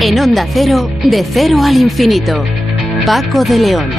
En Onda Cero, de cero al infinito. Paco de León.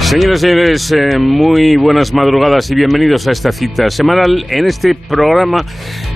Señoras y señores, eh, muy buenas madrugadas y bienvenidos a esta cita semanal en este programa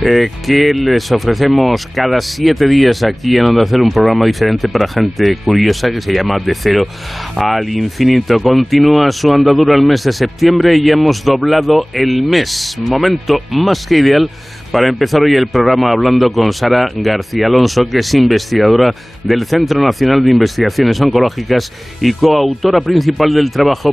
eh, que les ofrecemos cada siete días aquí en Onda Cero, un programa diferente para gente curiosa que se llama De Cero al Infinito. Continúa su andadura el mes de septiembre y hemos doblado el mes, momento más que ideal para empezar hoy el programa hablando con Sara García Alonso, que es investigadora del Centro Nacional de Investigaciones Oncológicas y coautora principal del trabajo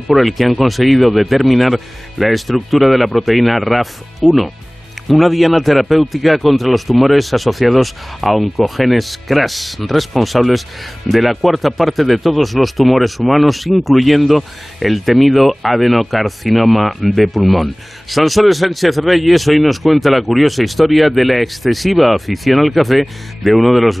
por el que han conseguido determinar la estructura de la proteína RAF1 una diana terapéutica contra los tumores asociados a oncogenes CRAS, responsables de la cuarta parte de todos los tumores humanos, incluyendo el temido adenocarcinoma de pulmón. Sonsoles Sánchez Reyes hoy nos cuenta la curiosa historia de la excesiva afición al café de uno de los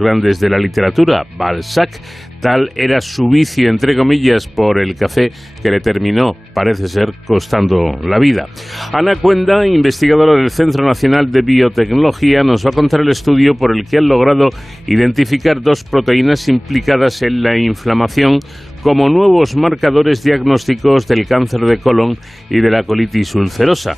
grandes de la literatura, Balzac, Tal era su vicio, entre comillas, por el café que le terminó, parece ser, costando la vida. Ana Cuenda, investigadora del Centro Nacional de Biotecnología, nos va a contar el estudio por el que han logrado identificar dos proteínas implicadas en la inflamación como nuevos marcadores diagnósticos del cáncer de colon y de la colitis ulcerosa.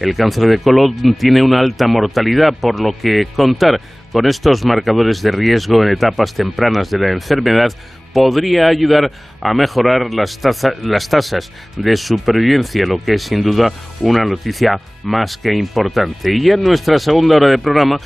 El cáncer de colon tiene una alta mortalidad, por lo que contar con estos marcadores de riesgo en etapas tempranas de la enfermedad podría ayudar a mejorar las, las tasas de supervivencia, lo que es sin duda una noticia más que importante. Y ya en nuestra segunda hora de programa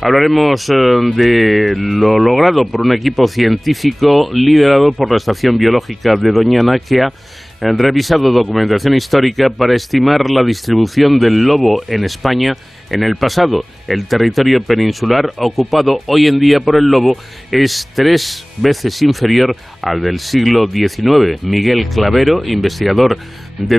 hablaremos eh, de lo logrado por un equipo científico liderado por la Estación Biológica de Doñana que ha han revisado documentación histórica para estimar la distribución del lobo en España en el pasado. El territorio peninsular ocupado hoy en día por el lobo es tres veces inferior al del siglo XIX. Miguel Clavero, investigador de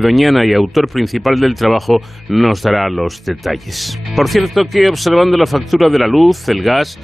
Doñana y autor principal del trabajo, nos dará los detalles. Por cierto que observando la factura de la luz, el gas,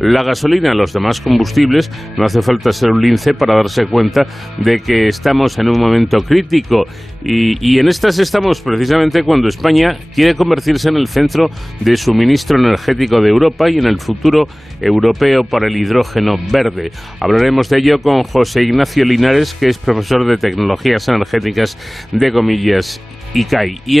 la gasolina, los demás combustibles, no hace falta ser un lince para darse cuenta de que estamos en un momento crítico y, en estas estamos precisamente cuando España quiere convertirse en el centro de suministro energético de Europa y en el futuro europeo para el hidrógeno verde. Hablaremos de ello con José Ignacio Linares, que es profesor de tecnologías energéticas de comillas Y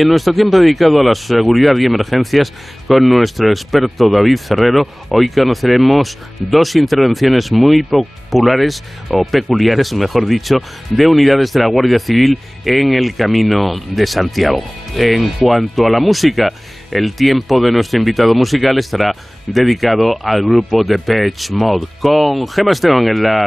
en nuestro tiempo dedicado a la seguridad y emergencias, con nuestro experto David Ferrero, hoy conoceremos dos intervenciones muy populares, o peculiares, mejor dicho, de unidades de la Guardia Civil en el Camino de Santiago. En cuanto a la música, el tiempo de nuestro invitado musical estará dedicado al grupo de Patch Mode. Con Gemma Esteban en la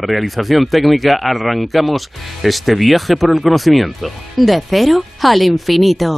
realización técnica arrancamos este viaje por el conocimiento. De cero al infinito.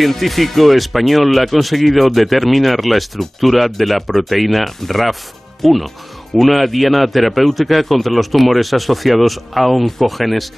Científico español ha conseguido determinar la estructura de la proteína RAF 1, una diana terapéutica contra los tumores asociados a oncogenes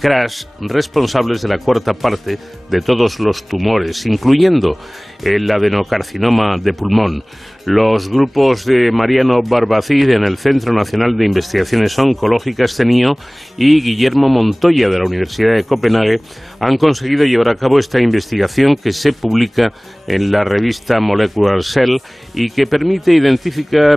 CRASH responsables de la cuarta parte de todos los tumores, incluyendo el adenocarcinoma de pulmón. Los grupos de Mariano Barbacid en el Centro Nacional de Investigaciones Oncológicas CENIO y Guillermo Montoya de la Universidad de Copenhague han conseguido llevar a cabo esta investigación que se publica en la revista Molecular Cell y que permite identificar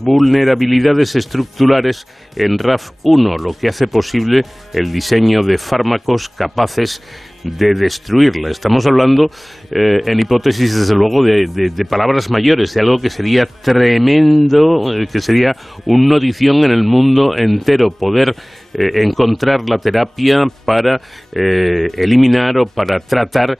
vulnerabilidades estructurales en RAF1, lo que hace posible el diseño de fármacos capaces de destruirla. Estamos hablando, eh, en hipótesis, desde luego, de, palabras mayores, de algo que sería tremendo, eh, que sería una notición en el mundo entero, poder eh, encontrar la terapia para eliminar o para tratar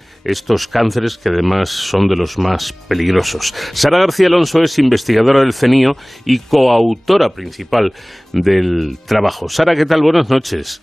estos cánceres que además son de los más peligrosos. Sara García Alonso es investigadora del CENIO y coautora principal del trabajo. Sara, ¿qué tal? Buenas noches.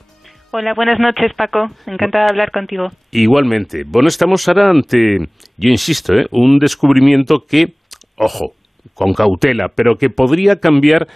Hola, buenas noches, Paco. Encantada de hablar contigo. Igualmente. Bueno, estamos ahora ante, yo insisto, ¿eh? un descubrimiento que, ojo, con cautela, pero que podría cambiar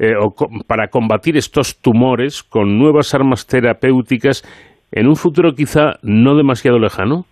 eh, para combatir estos tumores con nuevas armas terapéuticas en un futuro quizá no demasiado lejano.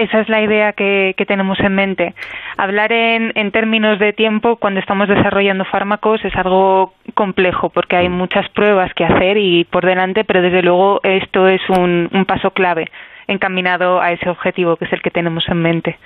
Esa es la idea que, tenemos en mente. Hablar en, términos de tiempo cuando estamos desarrollando fármacos es algo complejo porque hay muchas pruebas que hacer y por delante, pero desde luego esto es un, paso clave encaminado a ese objetivo que es el que tenemos en mente.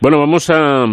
Bueno, vamos a,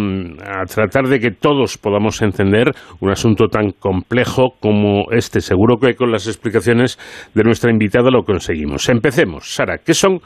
tratar de que todos podamos entender un asunto tan complejo como este. Seguro que con las explicaciones de nuestra invitada lo conseguimos. Empecemos. Sara, ¿qué son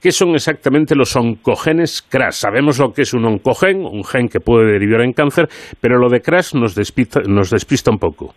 ¿Qué son exactamente los oncogenes CRAS? Sabemos lo que es un oncogen, un gen que puede derivar en cáncer, pero lo de CRAS nos despista, nos despista un poco.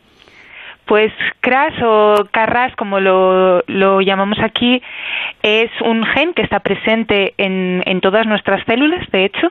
Pues CRAS o CARRAS, como lo, llamamos aquí, es un gen que está presente en, todas nuestras células, de hecho,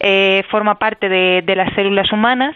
eh, forma parte de, de las células humanas,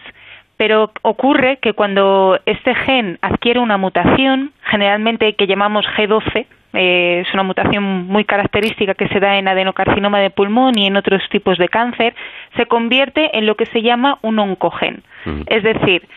pero ocurre que cuando este gen adquiere una mutación, generalmente que llamamos G12, eh, es una mutación muy característica que se da en adenocarcinoma de pulmón y en otros tipos de cáncer, se convierte en lo que se llama un oncogen. Mm. Es decir,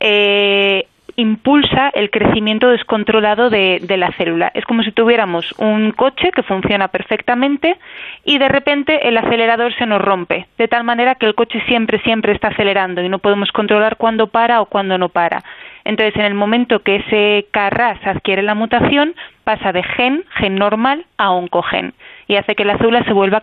eh, impulsa el crecimiento descontrolado de, la célula. Es como si tuviéramos un coche que funciona perfectamente y de repente el acelerador se nos rompe, de tal manera que el coche siempre, siempre está acelerando y no podemos controlar cuándo para o cuándo no para. Entonces, en el momento que ese CARRAS adquiere la mutación, pasa de gen, gen normal, a oncogen y hace que la célula se vuelva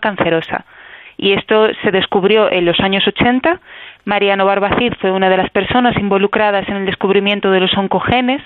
cancerosa. Y esto se descubrió en los años 80 Mariano Barbacid fue una de las personas involucradas en el descubrimiento de los oncogenes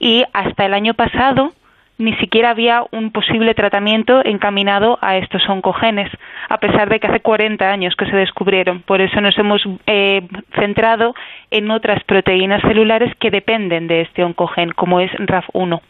y hasta el año pasado ni siquiera había un posible tratamiento encaminado a estos oncogenes, a pesar de que hace 40 años que se descubrieron. Por eso nos hemos eh, centrado en otras proteínas celulares que dependen de este oncogen, como es RAF1.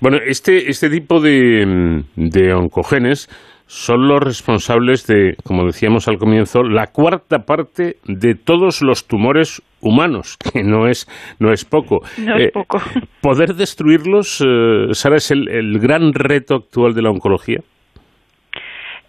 Bueno, este, este tipo de, de oncogenes son los responsables de, como decíamos al comienzo, la cuarta parte de todos los tumores humanos, que no es, no es poco. No es eh. ¿Poder destruirlos, eh, Sara, es el gran reto actual de la oncología?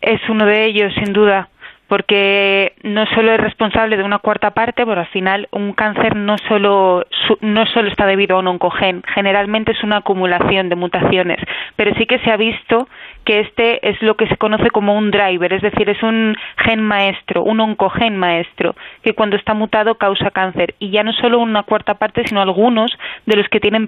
Es uno de ellos, sin duda porque no solo es responsable de una cuarta parte, pero al final un cáncer no solo, no solo está debido a un oncogen, generalmente es una acumulación de mutaciones, pero sí que se ha visto que este es lo que se conoce como un driver, es decir, es un gen maestro, un oncogen maestro, que cuando está mutado causa cáncer. Y ya no solo una cuarta parte, sino algunos de los que tienen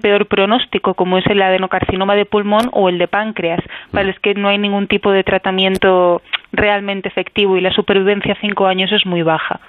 peor pronóstico, como es el adenocarcinoma de pulmón o el de páncreas, para los que no hay ningún tipo de tratamiento realmente efectivo y la supervivencia a cinco años es muy baja.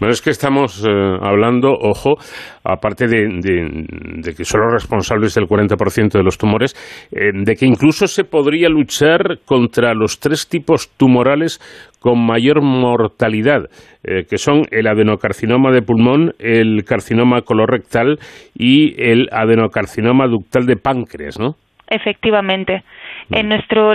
Bueno, es que estamos eh, hablando, ojo, aparte de, que son los responsables del 40% de los tumores, eh, de que incluso se podría luchar contra los tres tipos tumorales con mayor mortalidad, eh, que son el adenocarcinoma de pulmón, el carcinoma colorectal y el adenocarcinoma ductal de páncreas, ¿no? Efectivamente. En nuestro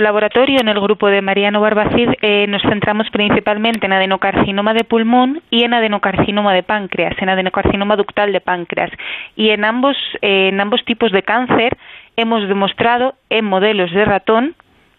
laboratorio, en el grupo de Mariano Barbacid, eh, nos centramos principalmente en adenocarcinoma de pulmón y en adenocarcinoma de páncreas, en adenocarcinoma ductal de páncreas. Y en ambos, eh, en ambos tipos de cáncer hemos demostrado en modelos de ratón,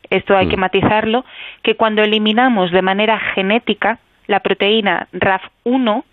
esto hay que mm. matizarlo, que cuando eliminamos de manera genética la proteína RAF1,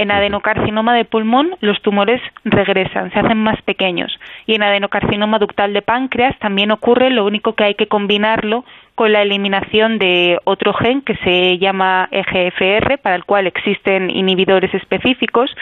en adenocarcinoma de pulmón los tumores regresan, se hacen más pequeños. Y en adenocarcinoma ductal de páncreas también ocurre, lo único que hay que combinarlo con la eliminación de otro gen que se llama EGFR, para el cual existen inhibidores específicos,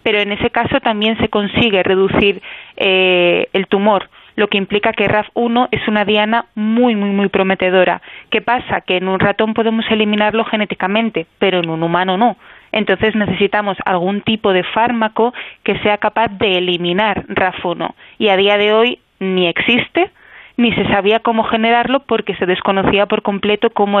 pero en ese caso también se consigue reducir eh, el tumor lo que implica que RAF1 es una diana muy, muy, muy prometedora. ¿Qué pasa? Que en un ratón podemos eliminarlo genéticamente, pero en un humano no. Entonces necesitamos algún tipo de fármaco que sea capaz de eliminar RAF1 y a día de hoy ni existe ni se sabía cómo generarlo porque se desconocía por completo cómo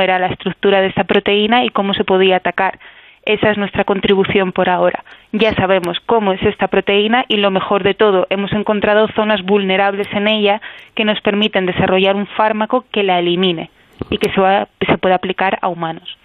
era la estructura de esta proteína y cómo se podía atacar. Esa es nuestra contribución por ahora. Ya sabemos cómo es esta proteína y lo mejor de todo, hemos encontrado zonas vulnerables en ella que nos permiten desarrollar un fármaco que la elimine y que se, se pueda aplicar a humanos.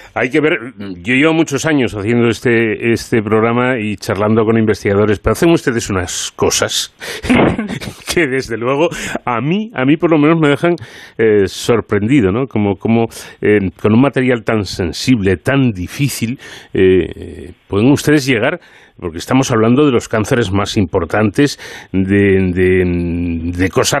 Hay que ver, yo llevo muchos años haciendo este, este programa y charlando con investigadores, pero hacen ustedes unas cosas que desde luego a mí, a mí por lo menos me dejan eh, sorprendido, ¿no? Como, como eh, con un material tan sensible, tan difícil, eh, pueden ustedes llegar porque estamos hablando de los cánceres más importantes, de, de, de cosas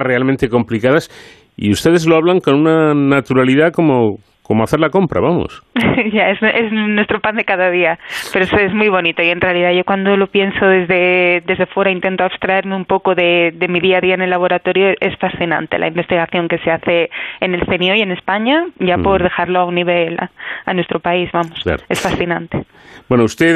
realmente complicadas, y ustedes lo hablan con una naturalidad como, como hacer la compra, vamos. ya, es, es, nuestro pan de cada día, pero eso es muy bonito y en realidad yo cuando lo pienso desde, desde fuera intento abstraerme un poco de, de mi día a día en el laboratorio, es fascinante la investigación que se hace en el CENIO y en España, ya por mm. dejarlo a un nivel a, nuestro país, vamos, claro. es fascinante. Bueno, usted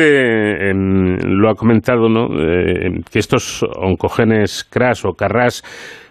eh, lo ha comentado, ¿no?, eh, que estos oncogenes CRAS o CARRAS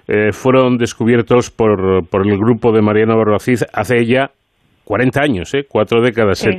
eh, fueron descubiertos por, por el grupo de Mariano Barbacid hace ya 40 años, ¿eh? cuatro décadas. Sí.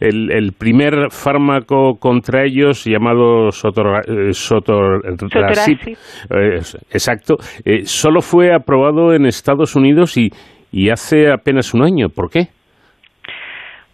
El, el, primer fármaco contra ellos, llamado sotor, sotorasib, eh, exacto, eh, solo fue aprobado en Estados Unidos y, y hace apenas un año. ¿Por qué?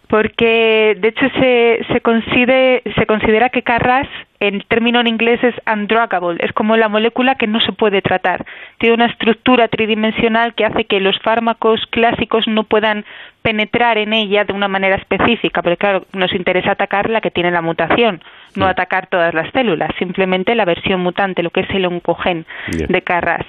porque de hecho se, se, considera, se considera que Carras, el término en inglés es undruggable, es como la molécula que no se puede tratar. Tiene una estructura tridimensional que hace que los fármacos clásicos no puedan penetrar en ella de una manera específica, porque claro, nos interesa atacar la que tiene la mutación, no sí. atacar todas las células, simplemente la versión mutante, lo que es el oncogen de Carras.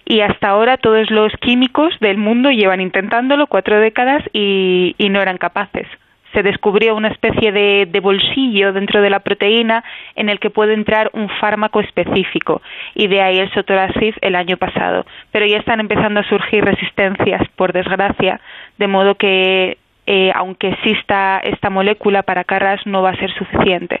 Y hasta ahora todos los químicos del mundo llevan intentándolo cuatro décadas y, y no eran capaces se descubrió una especie de, de, bolsillo dentro de la proteína en el que puede entrar un fármaco específico y de ahí el sotorasib el año pasado. Pero ya están empezando a surgir resistencias, por desgracia, de modo que eh, aunque exista esta molécula para Carras no va a ser suficiente.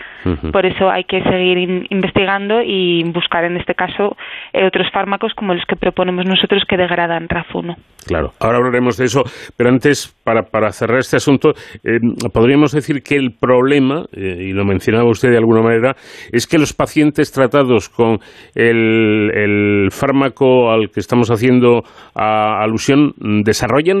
Uh -huh. Por eso hay que seguir in investigando y buscar en este caso eh, otros fármacos como los que proponemos nosotros que degradan RAF1. Claro, ahora hablaremos de eso, pero antes, para, para cerrar este asunto, eh, podríamos decir que el problema, eh, y lo mencionaba usted de alguna manera, es que los pacientes tratados con el, el fármaco al que estamos haciendo a, alusión desarrollan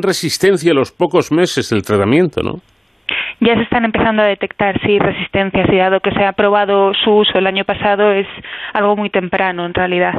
resistencia a los pocos meses del tratamiento, ¿no? ya se están empezando a detectar sí resistencias y dado que se ha probado su uso el año pasado es algo muy temprano en realidad.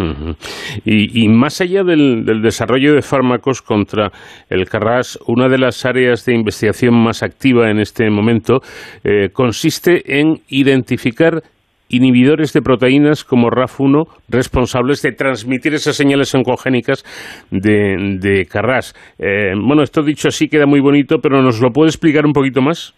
Uh -huh. y, y, más allá del, del, desarrollo de fármacos contra el Carras, una de las áreas de investigación más activa en este momento eh, consiste en identificar inhibidores de proteínas como RAF1 responsables de transmitir esas señales oncogénicas de, de Carras. Eh, bueno, esto dicho así queda muy bonito, pero ¿nos lo puede explicar un poquito más?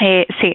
Eh, sí.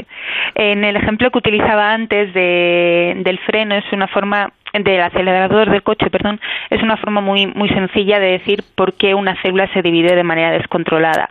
En el ejemplo que utilizaba antes de, del freno es una forma del acelerador del coche, perdón, es una forma muy muy sencilla de decir por qué una célula se divide de manera descontrolada.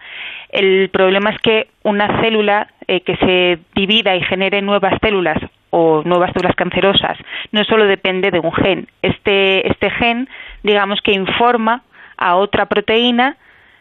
El problema es que una célula eh, que se divida y genere nuevas células o nuevas células cancerosas no solo depende de un gen. Este, este gen, digamos que informa a otra proteína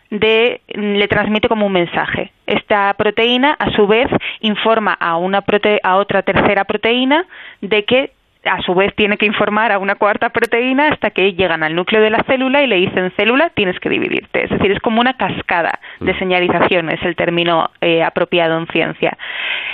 de le transmite como un mensaje. Esta proteína, a su vez, informa a una prote a otra tercera proteína de que a su vez tiene que informar a una cuarta proteína hasta que llegan al núcleo de la célula y le dicen célula tienes que dividirte. Es decir, es como una cascada de mm. señalización, es el término eh, apropiado en ciencia.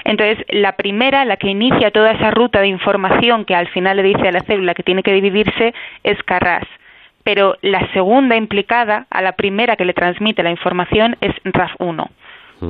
Entonces, la primera, la que inicia toda esa ruta de información que al final le dice a la célula que tiene que dividirse, es Carras pero la segunda implicada a la primera que le transmite la información es RAF1.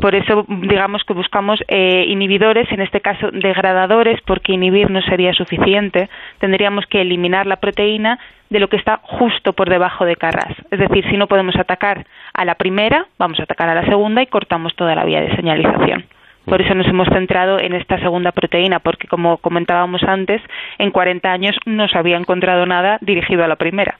Por eso, digamos que buscamos eh, inhibidores, en este caso degradadores, porque inhibir no sería suficiente. Tendríamos que eliminar la proteína de lo que está justo por debajo de Carras. Es decir, si no podemos atacar a la primera, vamos a atacar a la segunda y cortamos toda la vía de señalización. Por eso nos hemos centrado en esta segunda proteína, porque como comentábamos antes, en 40 años no se había encontrado nada dirigido a la primera.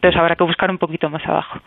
Entonces habrá que buscar un poquito más abajo.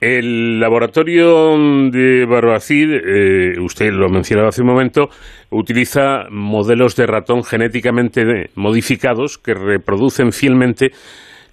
El laboratorio de Barbacid, eh, usted lo mencionaba hace un momento, utiliza modelos de ratón genéticamente modificados que reproducen fielmente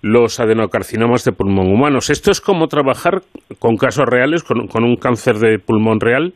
los adenocarcinomas de pulmón humanos. ¿Esto es como trabajar con casos reales, con un cáncer de pulmón real?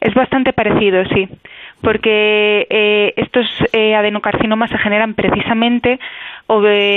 Es bastante parecido, sí, porque eh, estos eh, adenocarcinomas se generan precisamente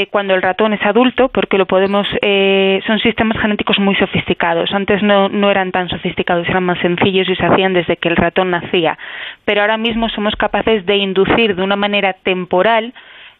cuando el ratón es adulto, porque lo podemos, eh, son sistemas genéticos muy sofisticados. Antes no, no eran tan sofisticados, eran más sencillos y se hacían desde que el ratón nacía. Pero ahora mismo somos capaces de inducir de una manera temporal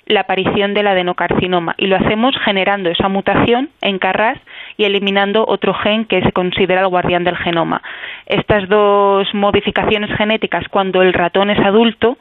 la aparición del adenocarcinoma y lo hacemos generando esa mutación en Carras y eliminando otro gen que se considera el guardián del genoma. Estas dos modificaciones genéticas cuando el ratón es adulto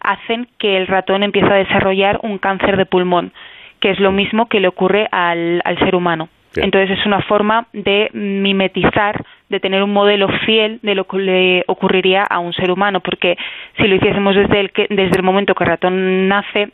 hacen que el ratón empiece a desarrollar un cáncer de pulmón, que es lo mismo que le ocurre al, ser humano. Entonces es una forma de mimetizar, de tener un modelo fiel de lo que le ocurriría a un ser humano, porque si lo hiciésemos desde el, desde el momento que el ratón nace,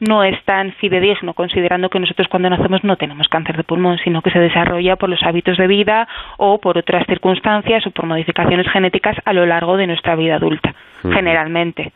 no es tan fidedigno, considerando que nosotros cuando nacemos no tenemos cáncer de pulmón, sino que se desarrolla por los hábitos de vida o por otras circunstancias o por modificaciones genéticas a lo largo de nuestra vida adulta, generalmente.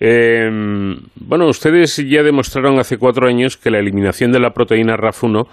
Em, bueno, ustedes ya demostraron hace cuatro años que la eliminación de la proteína RAF1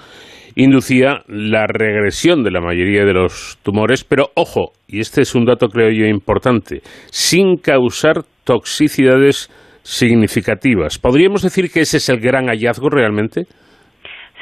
inducía la regresión de la mayoría de los tumores, pero ojo, y este es un dato creo yo importante, sin causar toxicidades significativas. ¿Podríamos decir que ese es el gran hallazgo realmente?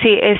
Sí, es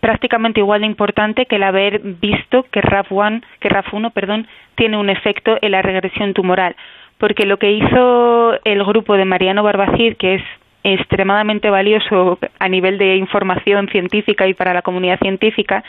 prácticamente igual de importante que el haber visto que RAF1, que RAF1, perdón, tiene un efecto en la regresión tumoral, porque lo que hizo el grupo de Mariano Barbacid, que es extremadamente valioso a nivel de información científica y para la comunidad científica,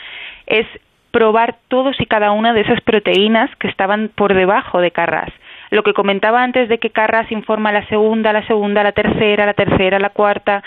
es probar todos y cada una de esas proteínas que estaban por debajo de Carras lo que comentaba antes de que Carras informa la segunda, la segunda, la tercera, la tercera, la cuarta,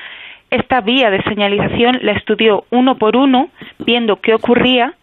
esta vía de señalización la estudió uno por uno, viendo qué ocurría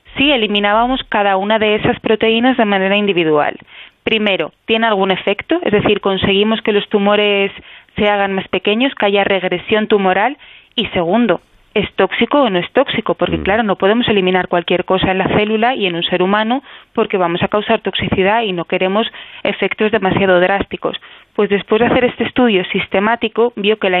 si eliminábamos cada una de esas proteínas de manera individual. Primero, ¿tiene algún efecto? Es decir, conseguimos que los tumores se hagan más pequeños, que haya regresión tumoral. Y segundo, es tóxico o no es tóxico, porque mm. claro, no podemos eliminar cualquier cosa en la célula y en un ser humano porque vamos a causar toxicidad y no queremos efectos demasiado drásticos. Pues después de hacer este estudio sistemático, vio que la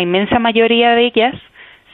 inmensa mayoría de ellas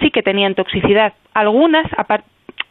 sí que tenían toxicidad. Algunas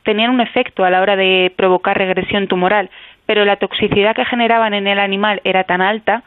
tenían un efecto a la hora de provocar regresión tumoral, pero la toxicidad que generaban en el animal era tan alta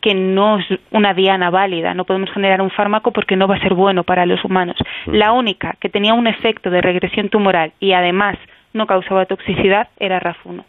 que no es una diana válida, no podemos generar un fármaco porque no va a ser bueno para los humanos. La única que tenía un efecto de regresión tumoral y además no causaba toxicidad era RAF1.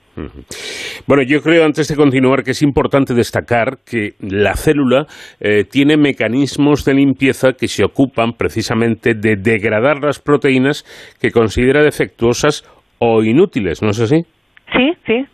Bueno, yo creo, antes de continuar, que es importante destacar que la célula eh, tiene mecanismos de limpieza que se ocupan precisamente de degradar las proteínas que considera defectuosas o inútiles, ¿no es así? Sí, sí.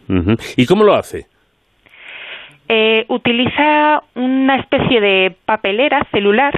¿Y cómo lo hace? Eh, utiliza una especie de papelera celular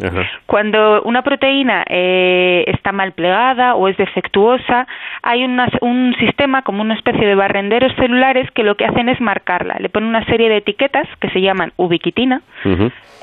cuando una proteína eh, está mal plegada o es defectuosa hay un sistema como una especie de barrenderos celulares que lo que hacen es marcarla. Le ponen una serie de etiquetas que se llaman ubiquitina.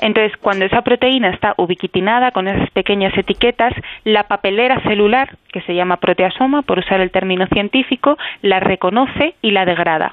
Entonces cuando esa proteína está ubiquitinada con esas pequeñas etiquetas la papelera celular que se llama proteasoma por usar el término científico la reconoce y la degrada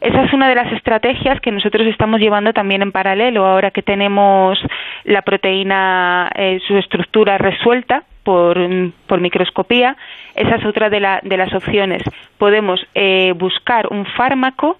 esa es una de las estrategias que nosotros estamos llevando también en paralelo ahora que tenemos la proteína, eh, su estructura resuelta por, por, microscopía. Esa es otra de, la, de las opciones. Podemos eh, buscar un fármaco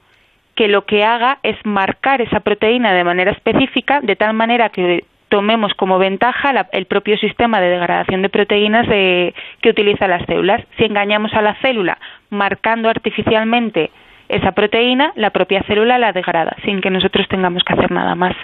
que lo que haga es marcar esa proteína de manera específica de tal manera que tomemos como ventaja el propio sistema de degradación de proteínas de, que utiliza las células. Si engañamos a la célula marcando artificialmente esa proteína, la propia célula la degrada, sin que nosotros tengamos que hacer nada más.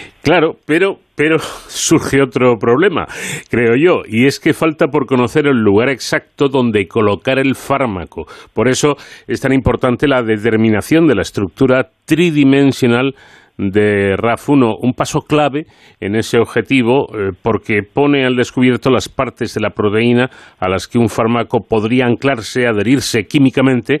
Claro, pero, pero surge otro problema, creo yo, y es que falta por conocer el lugar exacto donde colocar el fármaco. Por eso es tan importante la determinación de la estructura tridimensional de RAF1 un paso clave en ese objetivo eh, porque pone al descubierto las partes de la proteína a las que un fármaco podría anclarse, adherirse químicamente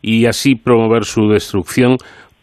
y así promover su destrucción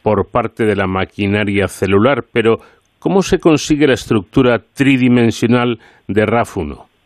por parte de la maquinaria celular. Pero, ¿cómo se consigue la estructura tridimensional de RAF1?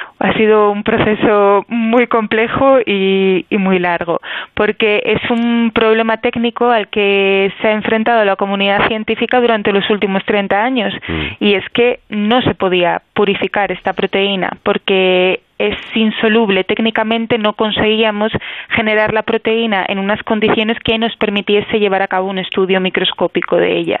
Ha sido un proceso muy complejo y, muy largo, porque es un problema técnico al que se ha enfrentado la comunidad científica durante los últimos 30 años, mm. y es que no se podía purificar esta proteína, porque es insoluble. Técnicamente no conseguíamos generar la proteína en unas condiciones que nos permitiese llevar a cabo un estudio microscópico de ella.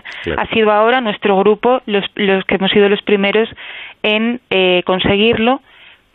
Ha sido ahora nuestro grupo los, los que hemos sido los primeros en eh, conseguirlo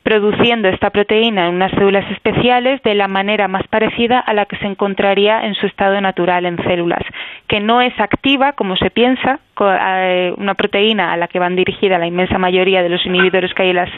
produciendo esta proteína en unas células especiales de la manera más parecida a la que se encontraría en su estado natural en células, que no es activa como se piensa, eh, una proteína a la que van dirigida la inmensa mayoría de los inhibidores que hay en las,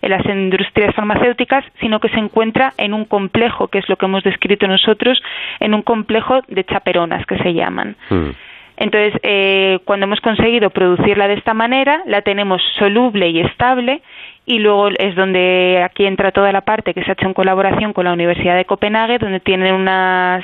en las industrias farmacéuticas, sino que se encuentra en un complejo, que es lo que hemos descrito nosotros, en un complejo de chaperonas que se llaman. Hmm. Entonces, eh, cuando hemos conseguido producirla de esta manera, la tenemos soluble y estable y luego es donde aquí entra toda la parte que se ha hecho en colaboración con la Universidad de Copenhague, donde tienen unas,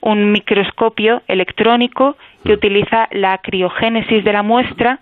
un microscopio electrónico que mm. utiliza la criogénesis de la muestra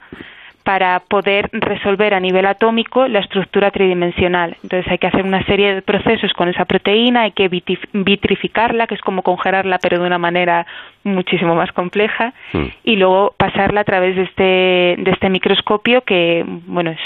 para poder resolver a nivel atómico la estructura tridimensional. Entonces hay que hacer una serie de procesos con esa proteína, hay que vitrificarla, que es como congelarla, pero de una manera muchísimo más compleja, mm. y luego pasarla a través de este, de este microscopio que, bueno, es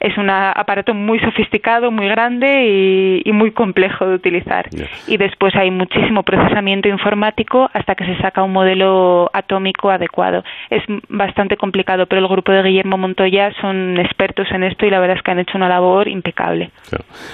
es un aparato muy sofisticado, muy grande y, muy complejo de utilizar. Y después hay muchísimo procesamiento informático hasta que se saca un modelo atómico adecuado. Es bastante complicado, pero el grupo de Guillermo Montoya son expertos en esto y la verdad es que han hecho una labor impecable.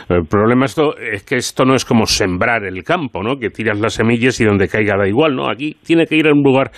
El problema esto es que esto no es como sembrar el campo, ¿no? Que tiras las semillas y donde caiga da igual, ¿no? Aquí tiene que ir a un lugar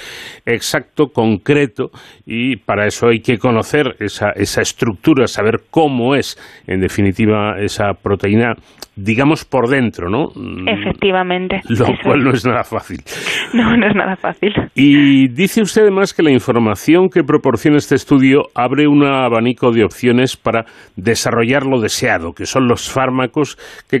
exacto, concreto y para eso hay que conocer esa, esa estructura, saber cómo es, en definitiva, esa proteína, digamos, por dentro, ¿no? Efectivamente. Lo cual no es nada fácil. No, no es nada fácil. Y dice usted además que la información que proporciona este estudio abre un abanico de opciones para desarrollar lo deseado, que son los fármacos que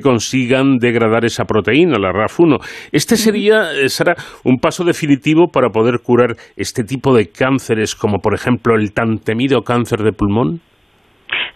consigan degradar esa proteína, la RAF1. Este sería, eh, Sara, un paso definitivo para poder curar este tipo de cánceres, como por ejemplo el tan temido cáncer de pulmón.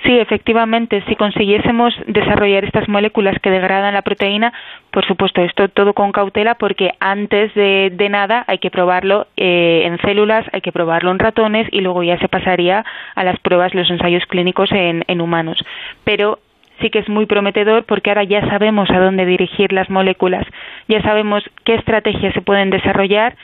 Sí, efectivamente, si consiguiésemos desarrollar estas moléculas que degradan la proteína, por supuesto, esto todo con cautela porque antes de, nada hay que probarlo eh, en células, hay que probarlo en ratones y luego ya se pasaría a las pruebas, los ensayos clínicos en, en humanos. Pero sí que es muy prometedor porque ahora ya sabemos a dónde dirigir las moléculas, ya sabemos qué estrategias se pueden desarrollar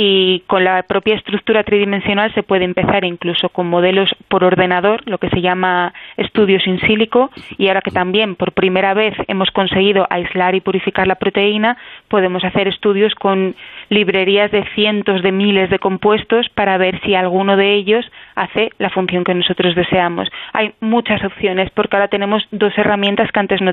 y con la propia estructura tridimensional se puede empezar incluso con modelos por ordenador, lo que se llama estudios in silico, y ahora que también por primera vez hemos conseguido aislar y purificar la proteína, podemos hacer estudios con librerías de cientos de miles de compuestos para ver si alguno de ellos hace la función que nosotros deseamos. Hay muchas opciones porque ahora tenemos dos herramientas que antes no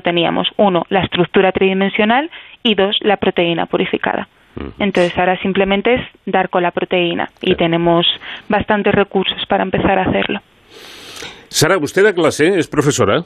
teníamos. Uno, la estructura tridimensional y dos, la proteína purificada. Entonces ahora simplemente es dar con la proteína y tenemos bastantes recursos para empezar a hacerlo. Sara, ¿usted da clase? ¿Es profesora?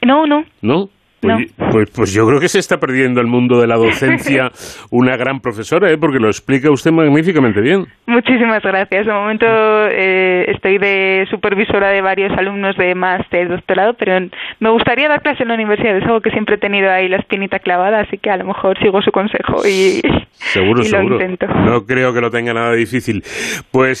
No, no. ¿No? Pues, pues, pues, yo creo que se está perdiendo el mundo de la docencia una gran profesora, ¿eh? porque lo explica usted magníficamente bien. Muchísimas gracias. De momento eh, estoy de supervisora de varios alumnos de máster, doctorado, pero me gustaría dar clase en la universidad. Es algo que siempre he tenido ahí la espinita clavada, así que a lo mejor sigo su consejo y, seguro, seguro. lo intento. No creo que lo tenga nada difícil. Pues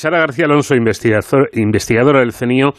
Sara García Alonso, investigador, investigadora del CENIO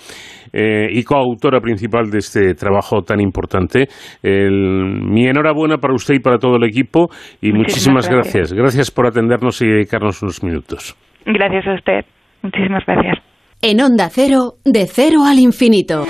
eh, y coautora principal de este trabajo tan importante. mi enhorabuena para usted y para todo el equipo y muchísimas, gracias. gracias. por atendernos y dedicarnos unos minutos. Gracias a usted. Muchísimas gracias. En Onda Cero, de cero al infinito.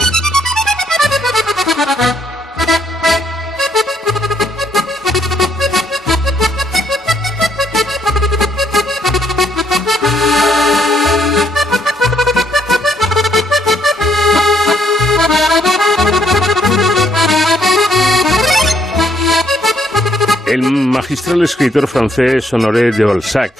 El magistral escritor francés Honoré de Balzac,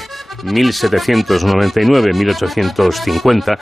1799-1850,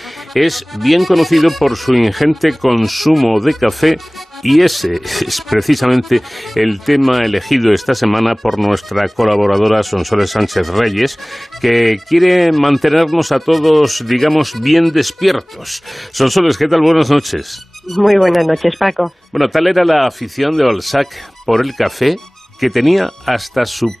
es bien conocido por su ingente consumo de café y ese es precisamente el tema elegido esta semana por nuestra colaboradora Sonsoles Sánchez Reyes, que quiere mantenernos a todos, digamos, bien despiertos. Sonsoles, ¿qué tal? Buenas noches. Muy buenas noches, Paco. Bueno, tal era la afición de Balzac por el café que tenía hasta su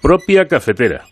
propia cafetera.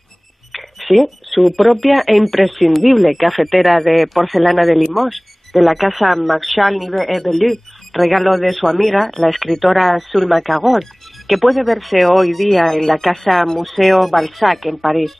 Sí, su propia e imprescindible cafetera de porcelana de Limos, de la casa Marshall Nive Evelu, regalo de su amiga, la escritora Sulma Cagol, que puede verse hoy día en la casa Museo Balzac en París.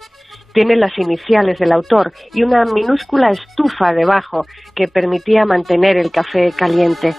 Tiene las iniciales del autor y una minúscula estufa debajo que permitía mantener el café caliente.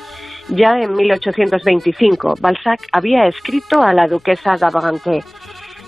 Ya en 1825, Balzac había escrito a la duquesa d'Abrantes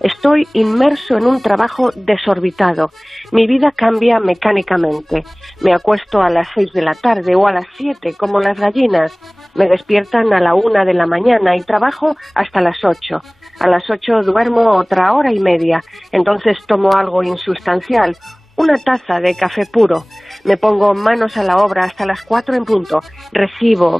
Estoy inmerso en un trabajo desorbitado. Mi vida cambia mecánicamente. Me acuesto a las seis de la tarde o a las siete, como las gallinas. Me despiertan a la una de la mañana y trabajo hasta las ocho. A las ocho duermo otra hora y media. Entonces tomo algo insustancial, una taza de café puro. Me pongo manos a la obra hasta las cuatro en punto. Recibo,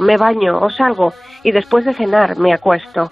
me baño o salgo y después de cenar me acuesto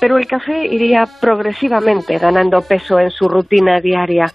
pero el café iría progresivamente ganando peso en su rutina diaria.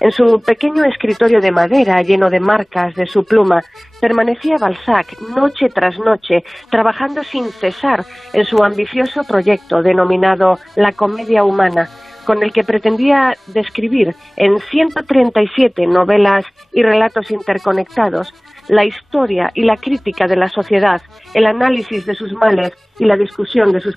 En su pequeño escritorio de madera lleno de marcas de su pluma, permanecía Balzac noche tras noche, trabajando sin cesar en su ambicioso proyecto denominado La Comedia Humana, con el que pretendía describir en 137 novelas y relatos interconectados la historia y la crítica de la sociedad, el análisis de sus males y la discusión de sus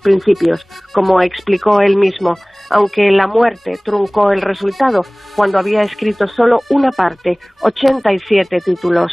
principios, como explicó él mismo, aunque la muerte truncó el resultado cuando había escrito solo una parte, 87 títulos.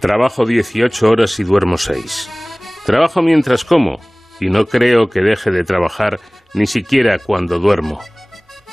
Trabajo 18 horas y duermo 6. Trabajo mientras como y no creo que deje de trabajar ni siquiera cuando duermo.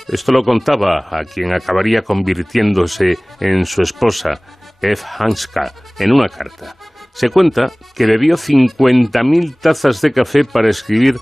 Esto lo contaba a quien acabaría convirtiéndose en su esposa, F. Hanska, en una carta. Se cuenta que bebió 50.000 tazas de café para escribir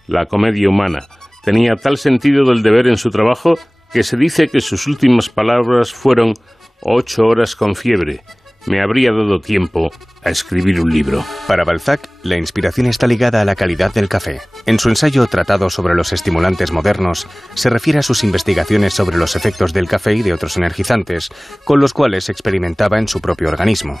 La comedia humana. Tenía tal sentido del deber en su trabajo que se dice que sus últimas palabras fueron ocho horas con fiebre me habría dado tiempo a escribir un libro. Para Balzac, la inspiración está ligada a la calidad del café. En su ensayo Tratado sobre los estimulantes modernos, se refiere a sus investigaciones sobre los efectos del café y de otros energizantes, con los cuales experimentaba en su propio organismo.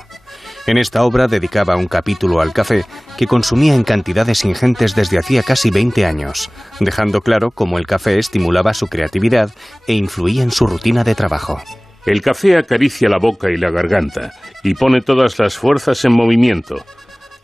En esta obra dedicaba un capítulo al café que consumía en cantidades ingentes desde hacía casi 20 años, dejando claro cómo el café estimulaba su creatividad e influía en su rutina de trabajo. El café acaricia la boca y la garganta y pone todas las fuerzas en movimiento.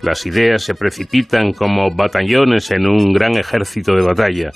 Las ideas se precipitan como batallones en un gran ejército de batalla.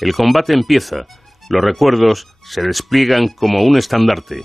El combate empieza, los recuerdos se despliegan como un estandarte.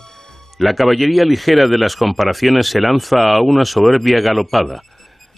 La caballería ligera de las comparaciones se lanza a una soberbia galopada.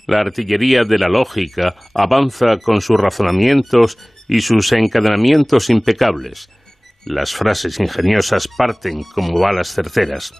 La artillería de la lógica avanza con sus razonamientos y sus encadenamientos impecables. Las frases ingeniosas parten como balas certeras.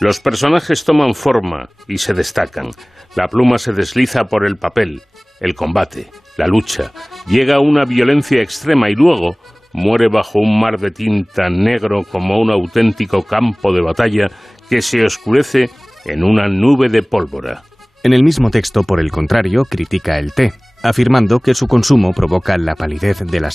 Los personajes toman forma y se destacan. La pluma se desliza por el papel, el combate, la lucha. Llega una violencia extrema y luego muere bajo un mar de tinta negro como un auténtico campo de batalla que se oscurece en una nube de pólvora. En el mismo texto, por el contrario, critica el té afirmando que su consumo provoca la palidez de las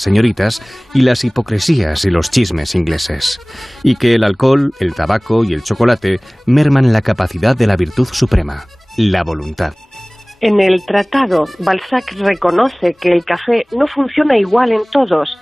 señoritas y las hipocresías y los chismes ingleses, y que el alcohol, el tabaco y el chocolate merman la capacidad de la virtud suprema, la voluntad. En el tratado, Balzac reconoce que el café no funciona igual en todos.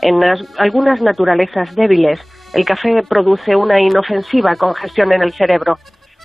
En algunas naturalezas débiles, el café produce una inofensiva congestión en el cerebro,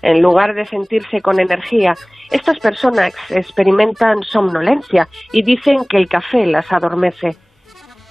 en lugar de sentirse con energía, estas personas experimentan somnolencia y dicen que el café las adormece.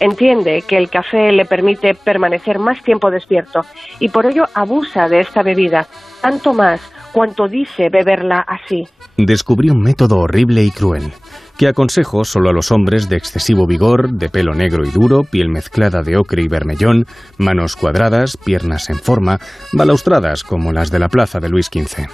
Entiende que el café le permite permanecer más tiempo despierto y por ello abusa de esta bebida, tanto más cuanto dice beberla así. Descubrí un método horrible y cruel que aconsejo solo a los hombres de excesivo vigor, de pelo negro y duro, piel mezclada de ocre y vermellón, manos cuadradas, piernas en forma, balaustradas como las de la plaza de Luis XV.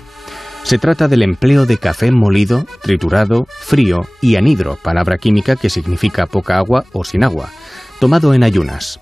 Se trata del empleo de café molido, triturado, frío y anhidro, palabra química que significa poca agua o sin agua, tomado en ayunas.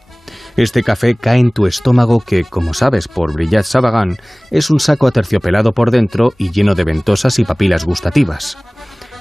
Este café cae en tu estómago que, como sabes por Brillat Savagan, es un saco aterciopelado por dentro y lleno de ventosas y papilas gustativas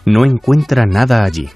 no encuentra nada allí.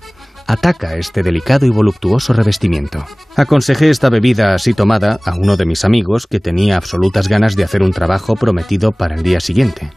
Ataca este delicado y voluptuoso revestimiento. Aconsejé esta bebida así tomada a uno de mis amigos que tenía absolutas ganas de hacer un trabajo prometido para el día siguiente.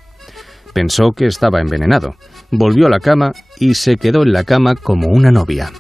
Pensó que estaba envenenado. Volvió a la cama y se quedó en la cama como una novia.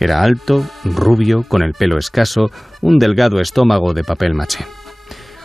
Era alto, rubio, con el pelo escaso, un delgado estómago de papel maché.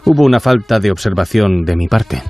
Hubo una falta de observación de mi parte.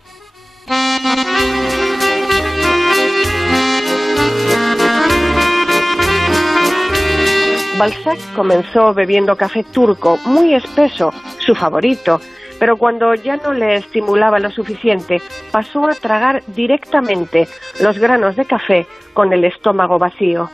Balzac comenzó bebiendo café turco, muy espeso, su favorito, pero cuando ya no le estimulaba lo suficiente, pasó a tragar directamente los granos de café con el estómago vacío.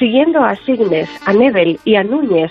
Siguiendo a Signes, a Nebel y a Núñez,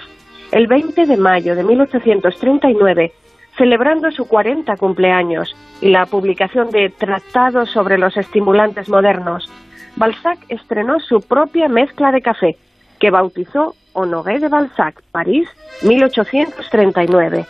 el 20 de mayo de 1839, celebrando su 40 cumpleaños y la publicación de Tratados sobre los estimulantes modernos, Balzac estrenó su propia mezcla de café, que bautizó Honoré de Balzac, París, 1839.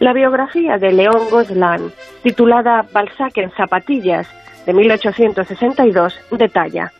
La biografía de Léon Gozlan, titulada Balzac en zapatillas, de 1862, detalla.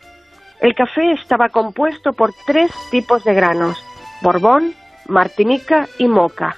El café estaba compuesto por tres tipos de granos, Borbón, Martinica y Moca.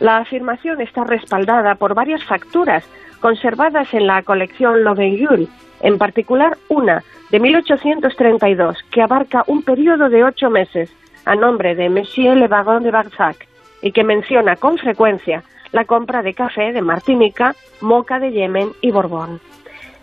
La afirmación está respaldada por varias facturas conservadas en la colección Loveyul, en particular una de 1832 que abarca un periodo de ocho meses a nombre de Monsieur Le Baron de Balzac y que menciona con frecuencia la compra de café de Martinica, Moca de Yemen y Borbón.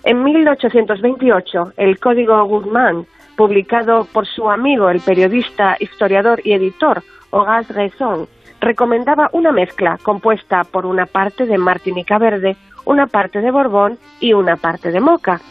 En 1828, el Código Guzmán, publicado por su amigo el periodista, historiador y editor Horace Raison, recomendaba una mezcla compuesta por una parte de Martinica verde, una parte de Borbón y una parte de Moca,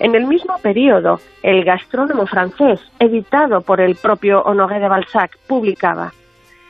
en el mismo periodo, el gastrónomo francés, editado por el propio Honoré de Balzac, publicaba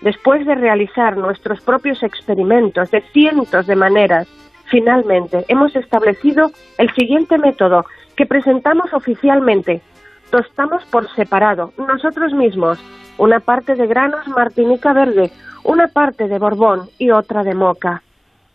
Después de realizar nuestros propios experimentos de cientos de maneras, finalmente hemos establecido el siguiente método que presentamos oficialmente. Tostamos por separado, nosotros mismos, una parte de granos martinica verde, una parte de borbón y otra de moca.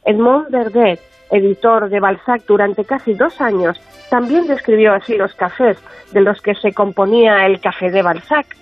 Edmond Verdet, editor de Balzac durante casi dos años, también describió así los cafés de los que se componía el café de Balzac.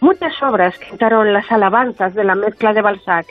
Muchas obras cantaron las alabanzas de la mezcla de Balzac.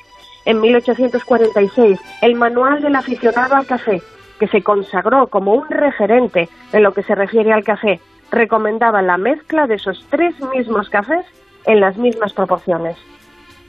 En 1846, el Manual del aficionado al café, que se consagró como un referente en lo que se refiere al café, recomendaba la mezcla de esos tres mismos cafés en las mismas proporciones.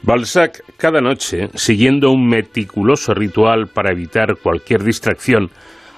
Balzac, cada noche, siguiendo un meticuloso ritual para evitar cualquier distracción,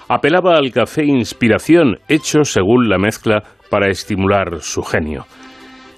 apelaba al café inspiración hecho según la mezcla para estimular su genio.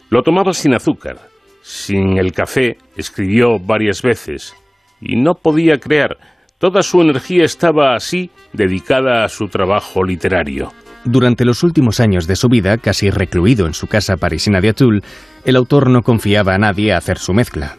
Lo tomaba sin azúcar, sin el café, escribió varias veces, y no podía crear. Toda su energía estaba así dedicada a su trabajo literario. Durante los últimos años de su vida, casi recluido en su casa parisina de Atul, el autor no confiaba a nadie a hacer su mezcla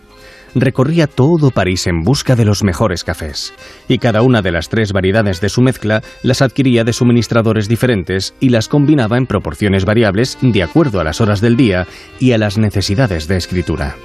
recorría todo París en busca de los mejores cafés, y cada una de las tres variedades de su mezcla las adquiría de suministradores diferentes y las combinaba en proporciones variables de acuerdo a las horas del día y a las necesidades de escritura.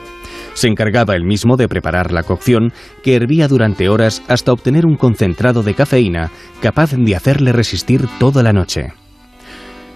Se encargaba él mismo de preparar la cocción, que hervía durante horas hasta obtener un concentrado de cafeína capaz de hacerle resistir toda la noche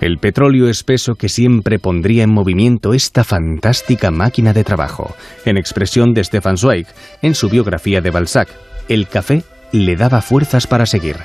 el petróleo espeso que siempre pondría en movimiento esta fantástica máquina de trabajo, en expresión de Stefan Zweig en su biografía de Balzac. El café le daba fuerzas para seguir.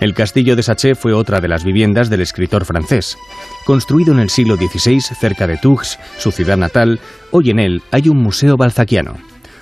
El castillo de Saché fue otra de las viviendas del escritor francés. Construido en el siglo XVI cerca de Tours, su ciudad natal, hoy en él hay un museo balzaquiano.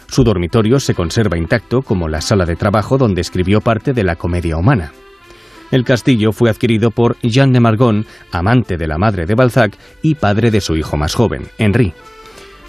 Su dormitorio se conserva intacto como la sala de trabajo donde escribió parte de la comedia humana. El castillo fue adquirido por Jean de Margon, amante de la madre de Balzac y padre de su hijo más joven, Henri.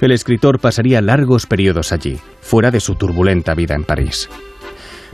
El escritor pasaría largos periodos allí, fuera de su turbulenta vida en París.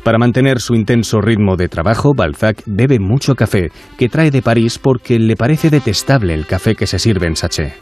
Para mantener su intenso ritmo de trabajo, Balzac bebe mucho café que trae de París porque le parece detestable el café que se sirve en sachet.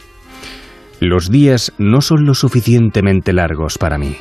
Los días no son lo suficientemente largos para mí.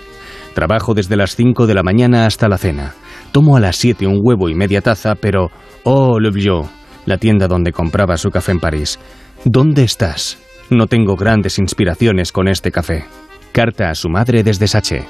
Trabajo desde las 5 de la mañana hasta la cena. Tomo a las 7 un huevo y media taza, pero Oh, Le Vieux, la tienda donde compraba su café en París. ¿Dónde estás? No tengo grandes inspiraciones con este café. Carta a su madre desde Saché,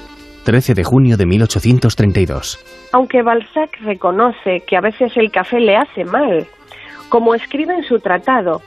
13 de junio de 1832. Aunque Balzac reconoce que a veces el café le hace mal, como escribe en su tratado,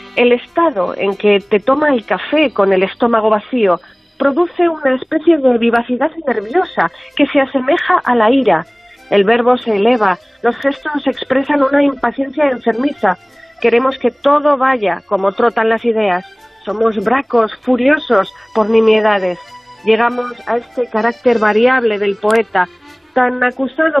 el estado en que te toma el café con el estómago vacío produce una especie de vivacidad nerviosa que se asemeja a la ira el verbo se eleva, los gestos expresan una impaciencia enfermiza, Queremos que todo vaya como trotan las ideas. Somos bracos, furiosos por nimiedades. Llegamos a este carácter variable del poeta, tan acusado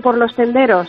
por los tenderos.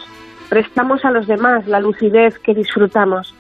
Prestamos a los demás la lucidez que disfrutamos.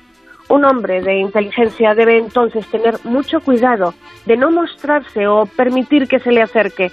Un hombre de inteligencia debe entonces tener mucho cuidado de no mostrarse o permitir que se le acerque.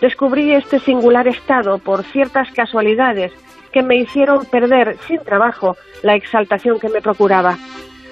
Descubrí este singular estado por ciertas casualidades que me hicieron perder sin trabajo la exaltación que me procuraba.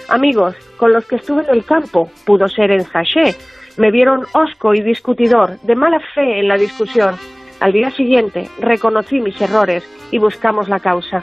Amigos con los que estuve en el campo, pudo ser en Sachet, me vieron osco y discutidor, de mala fe en la discusión. Al día siguiente reconocí mis errores y buscamos la causa.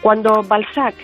Cuando Balzac,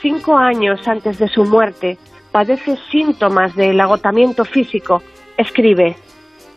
cinco años antes de su muerte, padece síntomas del agotamiento físico, escribe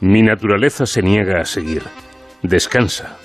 Mi naturaleza se niega a seguir. Descansa.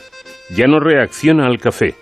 Ya no reacciona al café.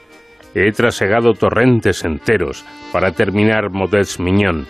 He trasegado torrentes enteros para terminar Models Miñón.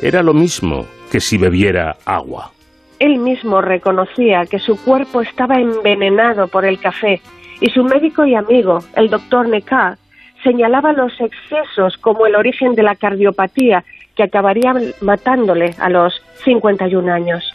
Era lo mismo que si bebiera agua. Él mismo reconocía que su cuerpo estaba envenenado por el café y su médico y amigo, el doctor Necker, señalaba los excesos como el origen de la cardiopatía que acabaría matándole a los 51 años.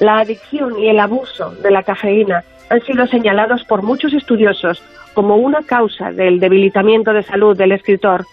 La adicción y el abuso de la cafeína han sido señalados por muchos estudiosos como una causa del debilitamiento de salud del escritor.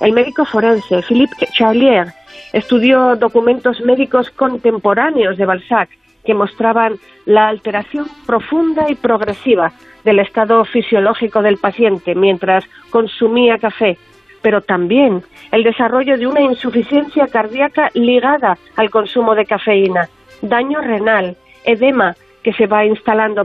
El médico forense Philippe Charlier estudió documentos médicos contemporáneos de Balzac que mostraban la alteración profunda y progresiva del estado fisiológico del paciente mientras consumía café, pero también el desarrollo de una insuficiencia cardíaca ligada al consumo de cafeína, daño renal, edema que se va instalando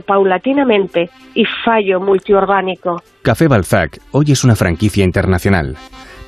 paulatinamente y fallo multiorgánico. Café Balzac hoy es una franquicia internacional.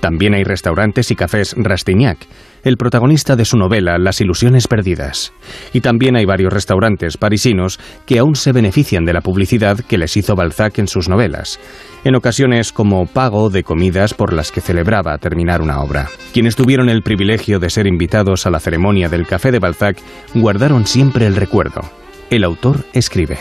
También hay restaurantes y cafés Rastignac, el protagonista de su novela Las ilusiones perdidas. Y también hay varios restaurantes parisinos que aún se benefician de la publicidad que les hizo Balzac en sus novelas, en ocasiones como pago de comidas por las que celebraba terminar una obra. Quienes tuvieron el privilegio de ser invitados a la ceremonia del café de Balzac guardaron siempre el recuerdo. El autor escribe.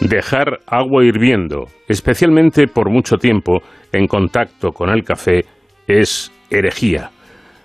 Dejar agua hirviendo, especialmente por mucho tiempo, en contacto con el café, es herejía.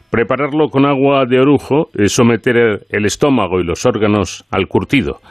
Prepararlo con agua de orujo es someter el estómago y los órganos al curtido.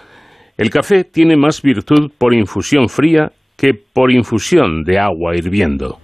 El café tiene más virtud por infusión fría que por infusión de agua hirviendo.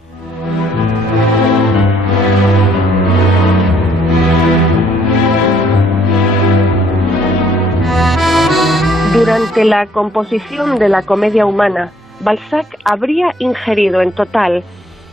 Durante la composición de la comedia humana, Balzac habría ingerido en total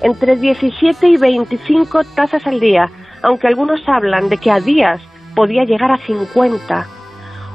entre 17 y 25 tazas al día, aunque algunos hablan de que a días podía llegar a 50.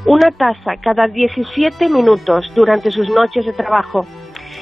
Una taza cada 17 minutos durante sus noches de trabajo,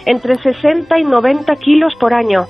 entre 60 y 90 kilos por año,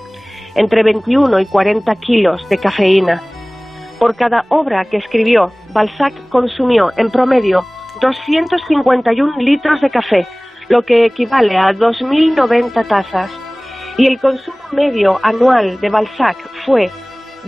entre 21 y 40 kilos de cafeína. Por cada obra que escribió, Balzac consumió en promedio 251 litros de café, lo que equivale a 2.090 tazas. Y el consumo medio anual de Balzac fue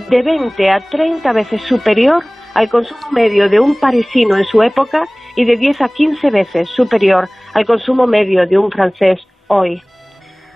de 20 a 30 veces superior al consumo medio de un parisino en su época y de 10 a 15 veces superior al consumo medio de un francés hoy.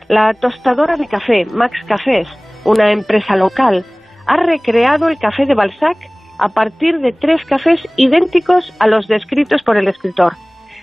La tostadora de café Max Cafés, una empresa local, ha recreado el café de Balzac a partir de tres cafés idénticos a los descritos por el escritor.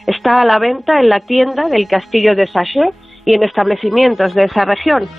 Está a la venta en la tienda del castillo de Sachet y en establecimientos de esa región.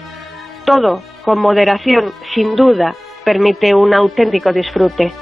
Todo con moderación, sin duda, permite un auténtico disfrute.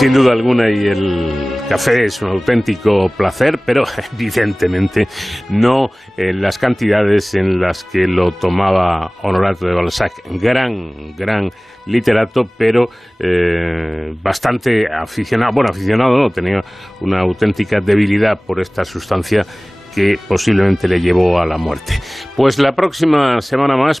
Sin duda alguna, y el café es un auténtico placer, pero evidentemente no en las cantidades en las que lo tomaba Honorato de Balzac. Gran, gran literato, pero eh, bastante aficionado. Bueno, aficionado no, tenía una auténtica debilidad por esta sustancia que posiblemente le llevó a la muerte. Pues la próxima semana más,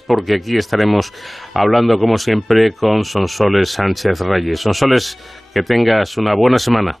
porque aquí estaremos hablando como siempre con Sonsoles Sánchez Reyes. Sonsoles, que tengas una buena semana.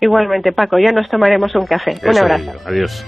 Igualmente, Paco, ya nos tomaremos un café. un abrazo. digo. Adiós.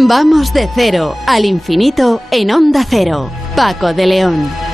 Vamos de cero al infinito en Onda Cero. Paco de León.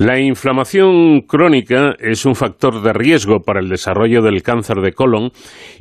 La inflamación crónica es un factor de riesgo para el desarrollo del cáncer de colon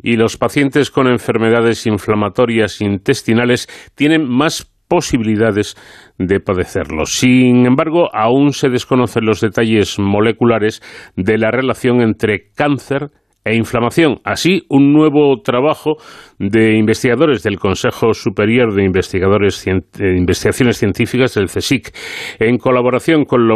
y los pacientes con enfermedades inflamatorias intestinales tienen más posibilidades de padecerlo. Sin embargo, aún se desconocen los detalles moleculares de la relación entre cáncer e inflamación. Así, un nuevo trabajo de investigadores del Consejo Superior de Investigadores Investigaciones Científicas, el CSIC, en colaboración con la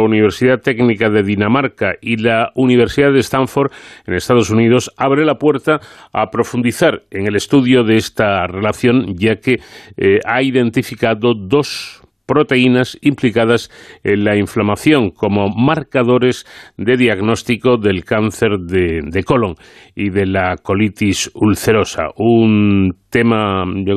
Universidad Técnica de Dinamarca y la Universidad de Stanford en Estados Unidos, abre la puerta a profundizar en el estudio de esta relación, ya que eh, ha identificado dos proteínas implicadas en la inflamación como marcadores de diagnóstico del cáncer de, colon y de la colitis ulcerosa. Un tema yo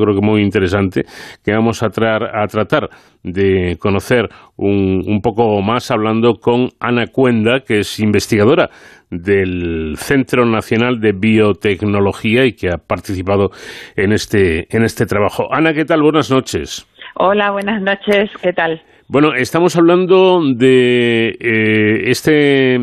creo que muy interesante que vamos a, a tratar de conocer un, un, poco más hablando con Ana Cuenda, que es investigadora del Centro Nacional de Biotecnología y que ha participado en este, en este trabajo. Ana, ¿qué tal? Buenas noches. Hola, buenas noches, ¿qué tal? Bueno, estamos hablando de eh, este eh,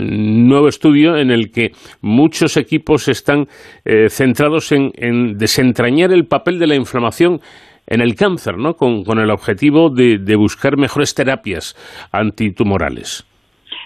nuevo estudio en el que muchos equipos están eh, centrados en, desentrañar el papel de la inflamación en el cáncer, ¿no? Con, el objetivo de, de, buscar mejores terapias antitumorales.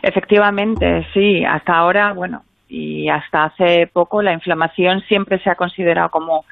Efectivamente, sí. Hasta ahora, bueno, y hasta hace poco la inflamación siempre se ha considerado como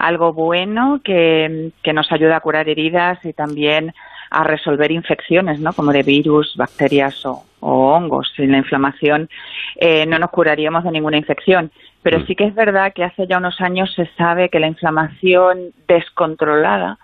algo bueno que, nos ayuda a curar heridas y también a resolver infecciones, ¿no? Como de virus, bacterias o, hongos. Sin la inflamación eh, no nos curaríamos de ninguna infección. Pero mm. sí que es verdad que hace ya unos años se sabe que la inflamación descontrolada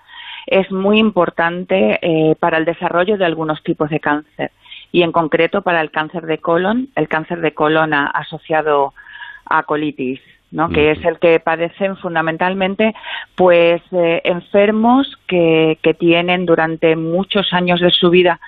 es muy importante eh, para el desarrollo de algunos tipos de cáncer y en concreto para el cáncer de colon, el cáncer de colon asociado a colitis que es el que padecen fundamentalmente pues eh, enfermos que, que tienen durante muchos años de su vida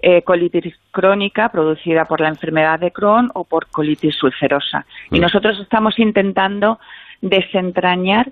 eh, colitis crónica producida por la enfermedad de Crohn o por colitis ulcerosa. Y nosotros estamos intentando desentrañar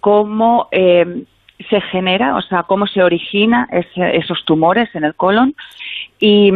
cómo eh, se genera, o sea, cómo se origina esos tumores en el colon y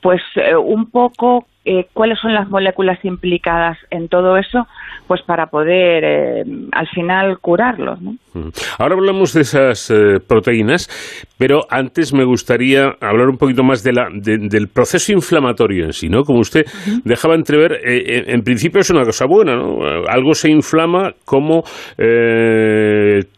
pues un poco eh, cuáles son las moléculas implicadas en todo eso, pues para poder eh, al final curarlos. ¿no? Mm. Ahora hablamos de esas eh, proteínas, pero antes me gustaría hablar un poquito más de la, del proceso inflamatorio en sí, ¿no? Como usted dejaba entrever, en principio es una cosa buena, ¿no? Algo se inflama como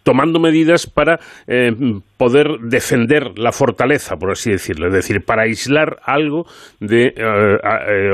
tomando medidas para poder defender la fortaleza, por así decirlo, es decir, para aislar algo de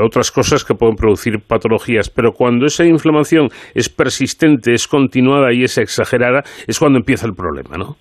otras cosas que pueden producir patologías, pero cuando esa inflamación es persistente, es continuada y es exagerada, es cuando empieza el problema, ¿no?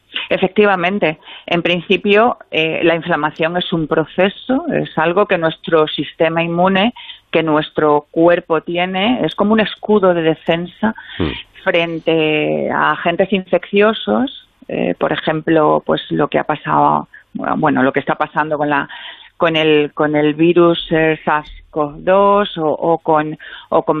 Efectivamente, en principio eh, la inflamación es un proceso, es algo que nuestro sistema inmune, que nuestro cuerpo tiene, es como un escudo de defensa hmm. frente a agentes infecciosos, eh, por ejemplo, pues lo que ha pasado, bueno, lo que está pasando con la con el con el virus eh, SARS-CoV-2 o, con o con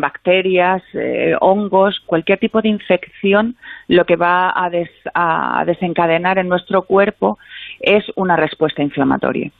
bacterias, eh, hongos, cualquier tipo de infección, lo que va a, a desencadenar en nuestro cuerpo es una respuesta inflamatoria.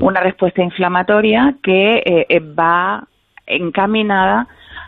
Una respuesta inflamatoria que eh, va encaminada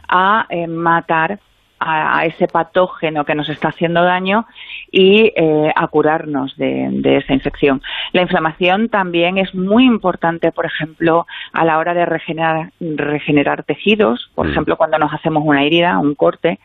a matar a, ese patógeno que nos está haciendo daño y eh, a curarnos de, esa infección. La inflamación también es muy importante, por ejemplo, a la hora de regenerar, regenerar tejidos, por mm. ejemplo, cuando nos hacemos una herida, un corte,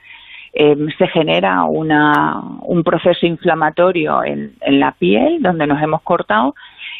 eh, se genera una, un proceso inflamatorio en, en, la piel donde nos hemos cortado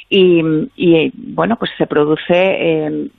y, y bueno, pues se produce eh,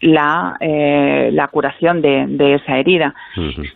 la, eh, la curación de, de esa herida.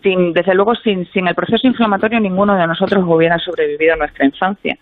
sin, desde luego, sin, sin el proceso inflamatorio, ninguno de nosotros hubiera sobrevivido a nuestra infancia.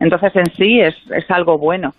Entonces, en sí es, es algo bueno.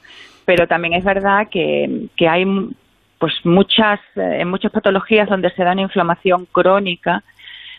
Pero también es verdad que, que hay pues muchas, eh, en muchas patologías donde se da una inflamación crónica,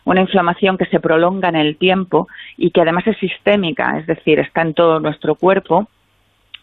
una inflamación que se prolonga en el tiempo y que además es sistémica, es decir, está en todo nuestro cuerpo,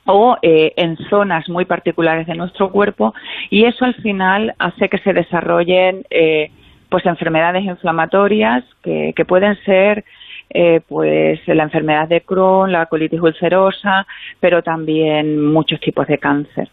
o eh, en zonas muy particulares de nuestro cuerpo y eso al final hace que se desarrollen eh, pues enfermedades inflamatorias que, pueden ser eh, pues la enfermedad de Crohn, la colitis ulcerosa, pero también muchos tipos de cáncer.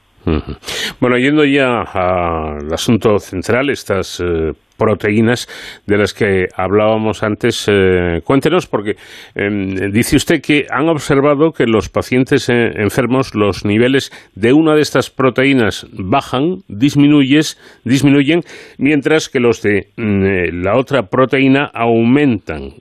Bueno, yendo ya al asunto central, estas eh, proteínas de las que hablábamos antes. Eh, cuéntenos, porque em, dice usted que han observado que los pacientes eh, enfermos los niveles de una de estas proteínas bajan, disminuyes, disminuyen, mientras que los de mm, eh, la otra proteína aumentan.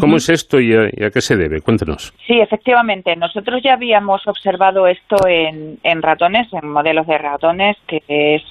¿Cómo es esto y a, qué se debe? Cuéntenos. Sí, efectivamente. Nosotros ya habíamos observado esto en, en ratones, en modelos de ratones, que es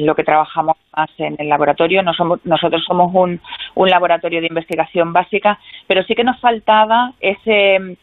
lo que trabajamos más en el laboratorio. No somos nosotros somos un, un laboratorio de investigación básica, pero sí que nos faltaba ese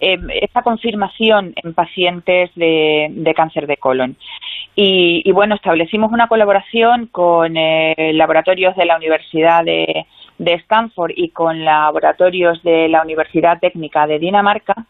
em, esa confirmación en pacientes de, cáncer de colon. Y, bueno, establecimos una colaboración con eh, laboratorios de la Universidad de, Stanford y con laboratorios de la Universidad Técnica de Dinamarca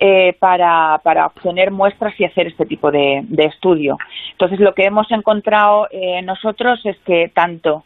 eh, para, para, obtener muestras y hacer este tipo de, estudio. Entonces, lo que hemos encontrado eh, nosotros es que tanto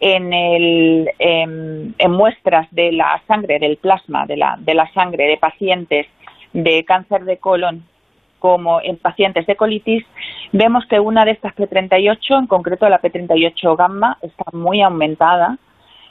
en, el, en, muestras de la sangre, del plasma, de la, de la sangre de pacientes de cáncer de colon como en pacientes de colitis, vemos que una de estas P38, en concreto la P38 gamma, está muy aumentada,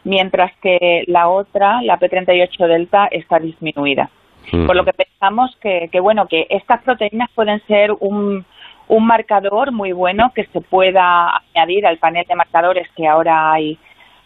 mientras que la otra, la P38 delta, está disminuida. Por lo que pensamos que, que, bueno, que estas proteínas pueden ser un, un marcador muy bueno que se pueda añadir al panel de marcadores que ahora hay,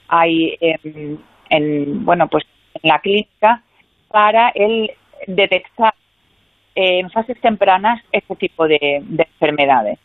hay en, bueno, pues en la clínica para el detectar en fases tempranas este tipo de, enfermedades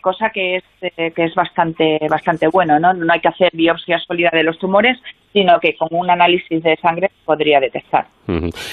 cosa que es, eh, que es bastante, bastante bueno, ¿no? No hay que hacer biopsia sólida de los tumores, sino que con un análisis de sangre podría detectar.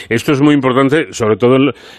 Esto es muy importante, sobre todo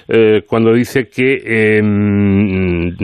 eh, cuando dice que em,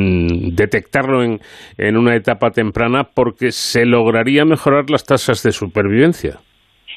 detectarlo en, en una etapa temprana porque se lograría mejorar las tasas de supervivencia.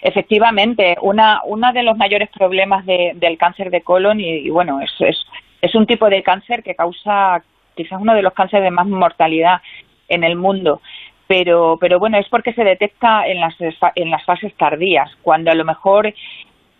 Efectivamente, una, uno de los mayores problemas del cáncer de colon, y, y bueno, es, es, es un tipo de cáncer que causa quizás uno de los cánceres de más mortalidad en el mundo. Pero, pero bueno, es porque se detecta en las, en las fases tardías, cuando a lo mejor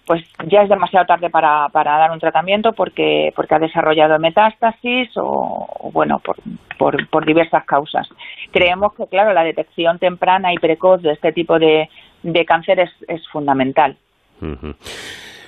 pues ya es demasiado tarde para, para dar un tratamiento porque, porque ha desarrollado metástasis o, bueno, por, por, por, diversas causas. Creemos que, claro, la detección temprana y precoz de este tipo de, de cáncer es, es fundamental.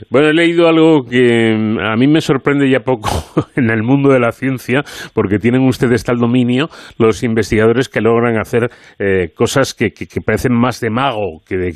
Bueno, he leído algo que mm, a mí me sorprende ya poco en el mundo de la ciencia, porque tienen ustedes tal dominio los investigadores que logran hacer eh, cosas que, parecen más de mago que de,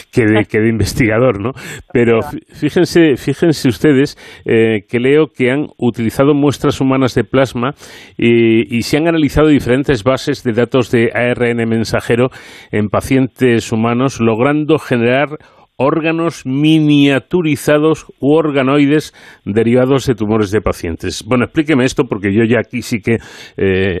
que, de, investigador, ¿no? Pero fíjense, fíjense ustedes eh, que leo que han utilizado muestras humanas de plasma y, y se han analizado diferentes bases de datos de ARN mensajero en pacientes humanos, logrando generar órganos miniaturizados u organoides derivados de tumores de pacientes. Bueno, explíqueme esto porque yo ya aquí sí que eh,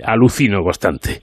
alucino bastante.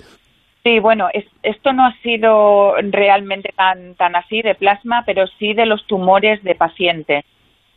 Sí, bueno, esto no ha sido realmente tan, tan así de plasma, pero sí de los tumores de pacientes.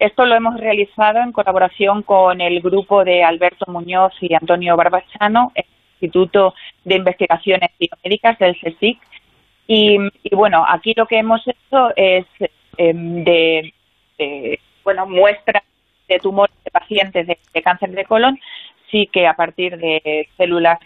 Esto lo hemos realizado en colaboración con el grupo de Alberto Muñoz y Antonio Barbachano, el Instituto de Investigaciones Biomédicas del CSIC. Y bueno, aquí lo que hemos hecho es Em, de, bueno muestras de tumores de pacientes de, cáncer de colon sí que a partir de células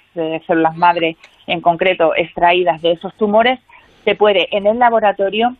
células madre en concreto extraídas de esos tumores se puede en el laboratorio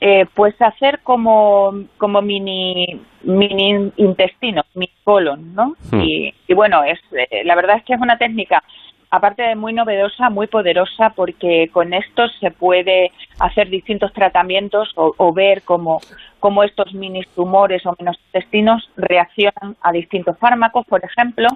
eh, pues hacer como como mini mini intestino mini colon no hmm. y, y, bueno es eh, la verdad es que es una técnica aparte de muy novedosa, muy poderosa, porque con esto se puede hacer distintos tratamientos o, ver cómo, cómo, estos mini tumores o menos intestinos reaccionan a distintos fármacos, por ejemplo,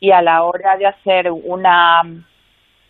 y a la hora de hacer una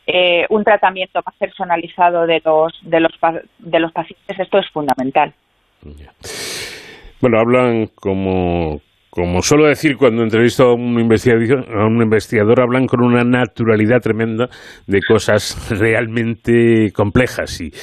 eh, un tratamiento más personalizado de los de los de los pacientes esto es fundamental. Bueno, hablan como como suelo decir cuando entrevisto a un, investigador, a un investigador, hablan con una naturalidad tremenda de cosas realmente complejas. Y,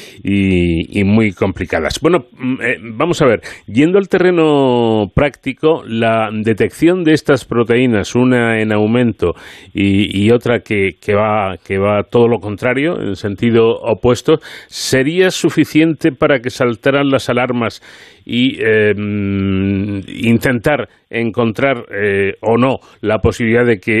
y, muy complicadas. Bueno, mm, eh, vamos a ver, yendo al terreno práctico, la detección de estas proteínas, una en aumento y, otra que, que, va, que va todo lo contrario, en sentido opuesto, ¿sería suficiente para que saltaran las alarmas y eh, mm, intentar encontrar eh, o no la posibilidad de que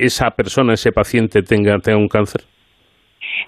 esa persona, ese paciente tenga, tenga un cáncer?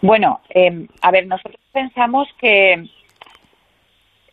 Bueno, eh, a ver, nosotros pensamos que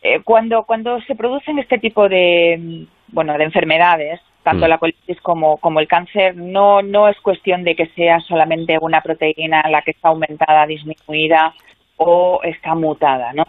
eh, cuando, cuando se producen este tipo de, bueno, de enfermedades, tanto Mm. la colitis como, como el cáncer, no, no es cuestión de que sea solamente una proteína la que está aumentada, disminuida o está mutada, ¿no?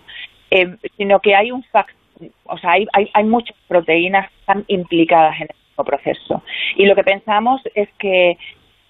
Eh, sino que hay un factor, o sea, hay, hay, hay muchas proteínas que están implicadas en el mismo proceso. Y lo que pensamos es que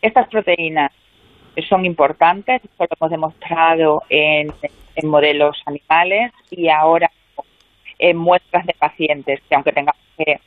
estas proteínas son importantes, esto lo hemos demostrado en, modelos animales y ahora en muestras de pacientes, que aunque tengamos que,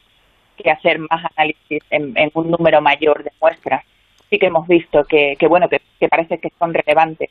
hacer más análisis en, un número mayor de muestras, sí que hemos visto que, que bueno, que, parece que son relevantes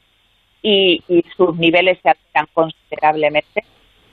y, y sus niveles se alteran considerablemente.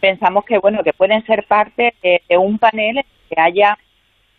Pensamos que bueno, que pueden ser parte de, un panel en que haya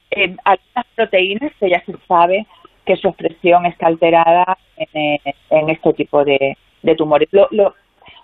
eh, algunas proteínas que ya se sabe que su expresión está alterada en, eh, en este tipo de, de tumores. Lo, lo,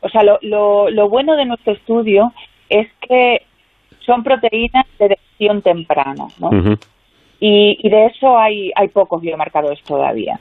o sea, lo, lo, lo bueno de nuestro estudio es que son proteínas de detección temprana, ¿no? Y, y de eso hay, hay pocos biomarcadores todavía.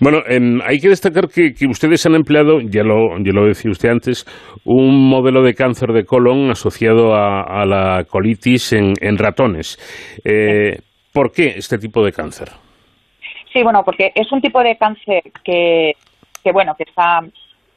Bueno, em, hay que destacar que, que ustedes han empleado, ya lo, ya lo decía usted antes, un modelo de cáncer de colon asociado a, a la colitis en, en ratones. Eh, ¿Por qué este tipo de cáncer? Sí, bueno, porque es un tipo de cáncer que, que bueno, que está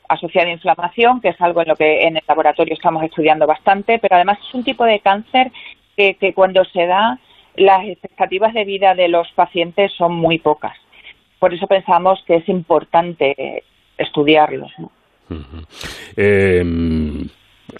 asociado a inflamación, que es algo en lo que en el laboratorio estamos estudiando bastante, pero además es un tipo de cáncer que, que cuando se da las expectativas de vida de los pacientes son muy pocas. Por eso pensamos que es importante estudiarlos. ¿no? Eh,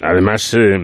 además, eh,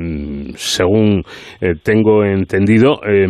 según eh, tengo entendido, eh,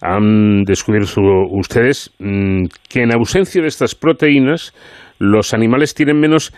han descubierto ustedes mm, que en ausencia de estas proteínas, los animales tienen menos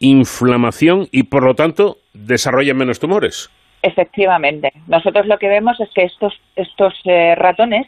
inflamación y, por lo tanto, desarrollan menos tumores. Efectivamente. Nosotros lo que vemos es que estos, estos eh, ratones,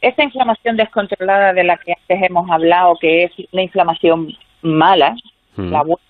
esta inflamación descontrolada de la que antes hemos hablado, que es una inflamación mala, Mm. la buena,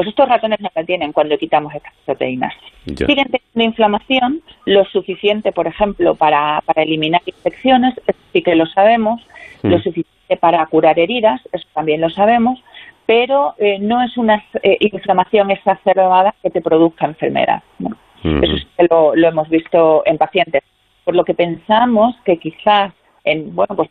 pues estos ratones no la tienen cuando quitamos estas proteínas. Ya. Siguen teniendo inflamación lo suficiente, por ejemplo, para, para eliminar infecciones, eso sí que lo sabemos, lo Mm. suficiente para curar heridas, eso también lo sabemos, pero eh, no es una eh, inflamación exacerbada que te produzca enfermedad. ¿no? Ujú. Eso sí que lo, lo hemos visto en pacientes. Por lo que pensamos que quizás en, bueno, pues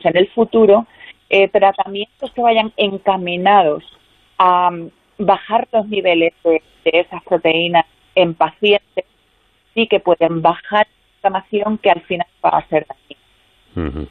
en el futuro, eh, tratamientos que vayan encaminados a bajar los niveles de, de esas proteínas en pacientes sí que pueden bajar la inflamación que al final va a ser dañina.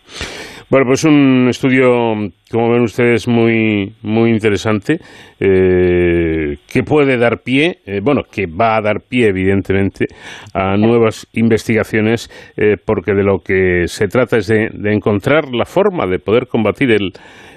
Bueno, pues un estudio, como ven ustedes, muy, muy interesante, eh, que puede dar pie, eh, bueno, que va a dar pie, evidentemente, a nuevas investigaciones, eh, porque de lo que se trata es de, de encontrar la forma de poder combatir el,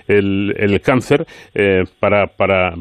el, el cáncer eh, para, para,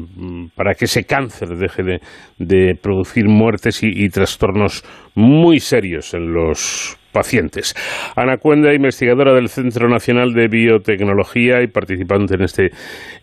para que ese cáncer deje de, de producir muertes y, y trastornos muy serios en los pacientes. Ana Cuenda, investigadora del Centro Nacional de Biotecnología y participante en este,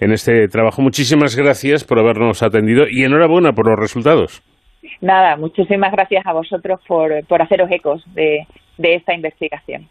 en este trabajo. Muchísimas gracias por habernos atendido y enhorabuena por los resultados. Nada, muchísimas gracias a vosotros por, por haceros ecos de, de esta investigación.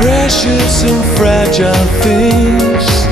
Precious and fragile things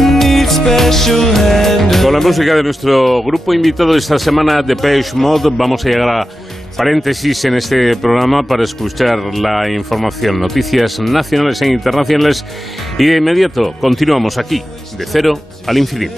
need special handling. Con la música de nuestro grupo invitado esta semana, de Page Mode, vamos a llegar a paréntesis en este programa para escuchar la información, noticias nacionales e internacionales y de inmediato continuamos aquí, de cero al infinito.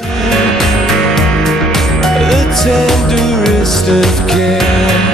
the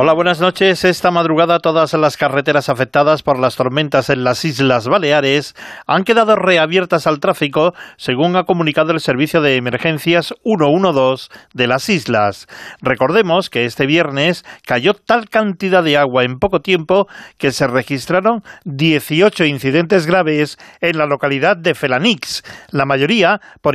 Hola, buenas noches. Esta madrugada todas las carreteras afectadas por las tormentas en las Islas Baleares han quedado reabiertas al tráfico, según ha comunicado el Servicio de Emergencias 112 de las islas. Recordemos que este viernes cayó tal cantidad de agua en poco tiempo que se registraron 18 incidentes graves en la localidad de Felanix, la mayoría por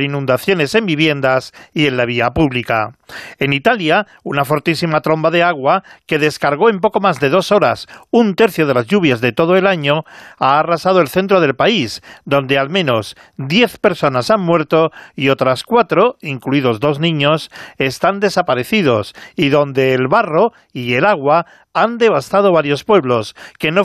inundaciones en viviendas y en la vía pública. En Italia, una fortísima tromba de agua que descargó en poco más de dos horas un tercio de las lluvias de todo el año, ha arrasado el centro del país, donde al menos diez personas han muerto y otras cuatro, incluidos dos niños, están desaparecidos, y donde el barro y el agua han devastado varios pueblos que no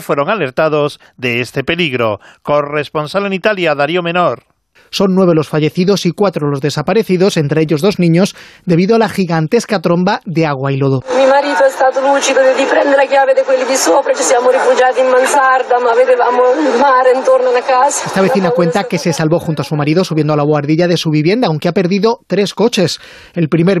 fueron alertados de este peligro. Corresponsal en Italia, Darío Menor. Son nueve los fallecidos y cuatro los desaparecidos, entre ellos dos niños, debido a la gigantesca tromba de agua y lodo. Mi marito è stato lucido di prendere la chiave di quelli di sopra, ci siamo rifugiati in mansarda, ma vedevamo il mare intorno alla casa. Esta vecina cuenta que se salvó junto a su marido subiendo a la guardilla de su vivienda, aunque ha perdido tres coches. El primer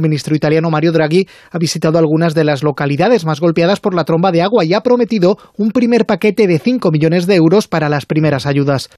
ministro italiano Mario Draghi ha visitado algunas de las localidades más golpeadas por la tromba de agua y ha prometido un primer paquete de 5 millones de euros para las primeras ayudas.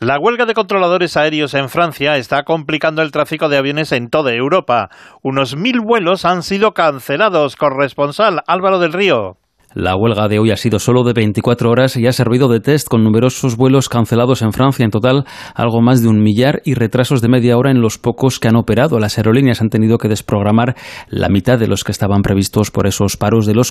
La huelga de controladores aéreos en Francia está complicando el tráfico de aviones en toda Europa. Unos mil vuelos han sido cancelados. Corresponsal Álvaro del Río. La huelga de hoy ha sido solo de 24 horas y ha servido de test con numerosos vuelos cancelados en Francia. En total, algo más de un millar y retrasos de media hora en los pocos que han operado. Las aerolíneas han tenido que desprogramar la mitad de los que estaban previstos por esos paros de los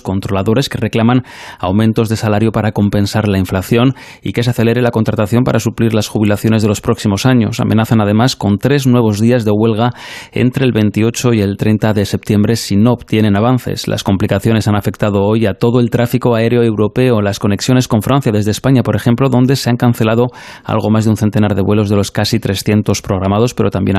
controladores que reclaman aumentos de salario para compensar la inflación y que se acelere la contratación para suplir las jubilaciones de los próximos años. Amenazan además con tres nuevos días de huelga entre el 28 y el 30 de septiembre si no obtienen avances. Las complicaciones han afectado hoy a todo el tráfico aéreo europeo, las conexiones con Francia desde España, por ejemplo, donde se han cancelado algo más de un centenar de vuelos de los casi 300 programados, pero también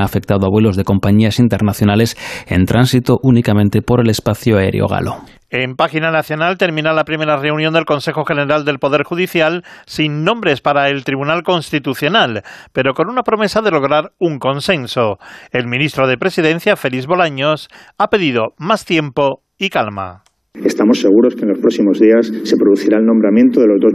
ha afectado a vuelos de compañías internacionales en tránsito únicamente por el espacio aéreo galo. En página nacional termina la primera reunión del Consejo General del Poder Judicial sin nombres para el Tribunal Constitucional, pero con una promesa de lograr un consenso. El ministro de Presidencia, Félix Bolaños, ha pedido más tiempo y calma. Estamos seguros que en los próximos días se producirá el nombramiento de los dos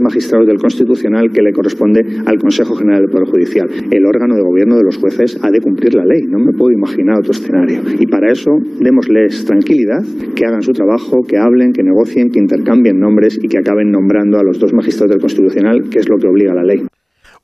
magistrados del Constitucional que le corresponde al Consejo General del Poder Judicial. El órgano de gobierno de los jueces ha de cumplir la ley, no me puedo imaginar otro escenario. Y para eso démosles tranquilidad, que hagan su trabajo, que hablen, que negocien, que intercambien nombres y que acaben nombrando a los dos magistrados del Constitucional, que es lo que obliga la ley.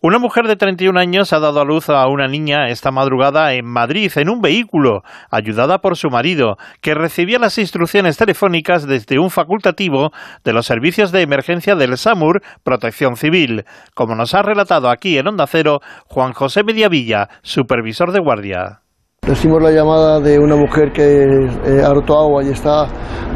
Una mujer de 31 años ha dado a luz a una niña esta madrugada en Madrid en un vehículo, ayudada por su marido, que recibía las instrucciones telefónicas desde un facultativo de los servicios de emergencia del SAMUR Protección Civil, como nos ha relatado aquí en Onda Cero Juan José Mediavilla, supervisor de guardia. Recibimos la llamada de una mujer que eh, ha roto agua y está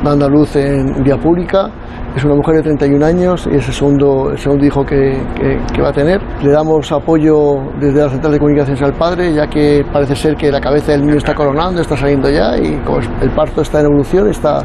dando a luz en vía pública. Es una mujer de 31 años y es el segundo, el segundo hijo que, que- que va a tener. Le damos apoyo desde la central de comunicaciones al padre, ya que parece ser que la cabeza del niño está coronando, está saliendo ya y como el parto está en evolución, está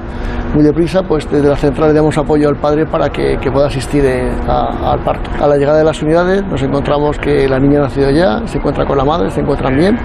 muy deprisa, pues desde la central le damos apoyo al padre para que, que pueda asistir a- al parto. A la llegada de las unidades nos encontramos que la niña ha nacido ya, se encuentra con la madre, se encuentran bien,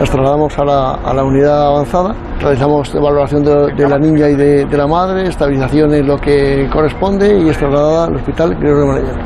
las trasladamos a la, a la unidad avanzada, realizamos valoración de, de la niña y de, de la madre, estabilización en lo que corresponde y es trasladada al hospital Gregorio Marañón.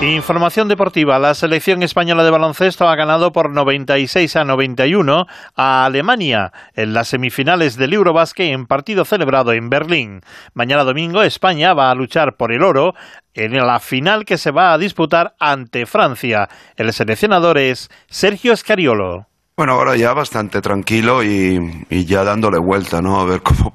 Información deportiva. La selección española de baloncesto ha ganado por 96 a 91 a Alemania en las semifinales del Eurobasket en partido celebrado en Berlín. Mañana domingo España va a luchar por el oro en la final que se va a disputar ante Francia. El seleccionador es Sergio Escariolo. Bueno, ahora ya bastante tranquilo y, y ya dándole vuelta, ¿no? A ver cómo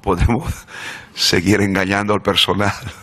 podemos seguir engañando al personal.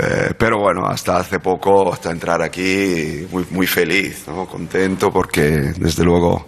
Eh, pero bueno, hasta hace poco, hasta entrar aquí, muy, muy feliz, ¿no? Contento porque, desde luego,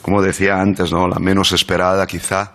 como decía antes, ¿no? La menos esperada quizá,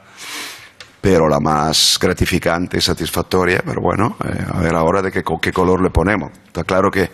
pero la más gratificante y satisfactoria. Pero bueno, eh, a ver ahora de qué, qué color le ponemos. Está claro que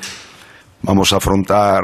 vamos a afrontar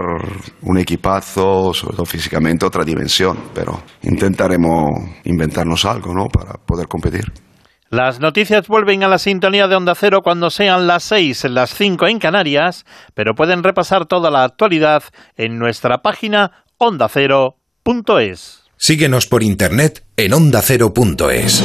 un equipazo, sobre todo físicamente, otra dimensión, pero intentaremos inventarnos algo, ¿no? Para poder competir. Las noticias vuelven a la sintonía de Onda Cero cuando sean las 6, las 5 en Canarias, pero pueden repasar toda la actualidad en nuestra página ondacero.es. Síguenos por internet en ondacero.es.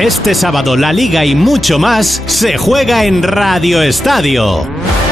Este sábado la liga y mucho más se juega en Radio Estadio.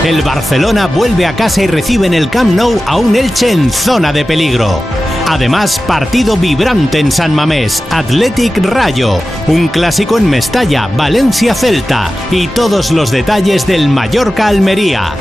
El Barcelona vuelve a casa y recibe en el Camp Nou a un Elche en zona de peligro. Además, partido vibrante en San Mamés, Athletic Rayo, un clásico en Mestalla, Valencia Celta y todos los detalles del Mallorca Almería.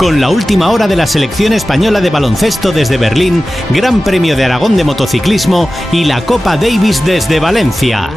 Con la última hora de la selección española de baloncesto desde Berlín, Gran Premio de Aragón de motociclismo y la Copa Davis desde Valencia.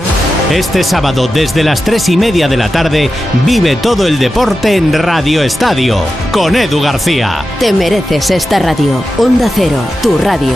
Este sábado desde las tres y media de la tarde vive todo el deporte en Radio Estadio con Edu García. Te mereces esta radio. Onda Cero, tu radio.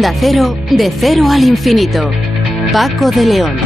Onda Cero, de cero al infinito. Paco de León.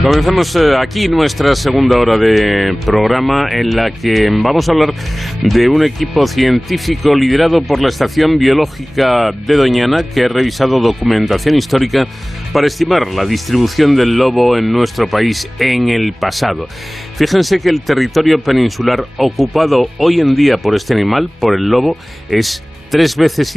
Comenzamos eh, aquí nuestra segunda hora de programa en la que vamos a hablar de un equipo científico liderado por la Estación Biológica de Doñana que ha revisado documentación histórica para estimar la distribución del lobo en nuestro país en el pasado. Fíjense que el territorio peninsular ocupado hoy en día por este animal, por el lobo, es tres veces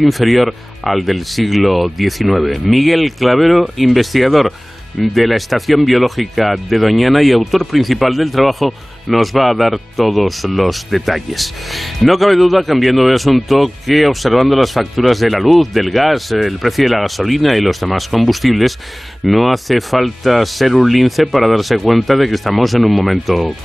inferior al del siglo XIX. Miguel Clavero, investigador de la Estación Biológica de Doñana y autor principal del trabajo, nos va a dar todos los detalles. No cabe duda, cambiando de asunto, que observando las facturas de la luz, del gas, el precio de la gasolina y los demás combustibles, no hace falta ser un lince para darse cuenta de que estamos en un momento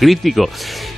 crítico.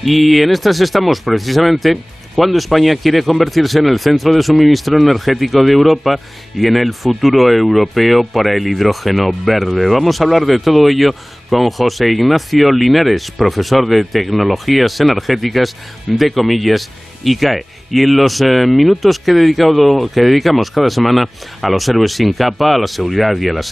Y en estas estamos precisamente cuando España quiere convertirse en el centro de suministro energético de Europa y en el futuro europeo para el hidrógeno verde. Vamos a hablar de todo ello con José Ignacio Linares, profesor de Tecnologías Energéticas de Comillas ICAE. Y en los eh, minutos que, dedicado, que dedicamos cada semana a los héroes sin capa, a la seguridad y a las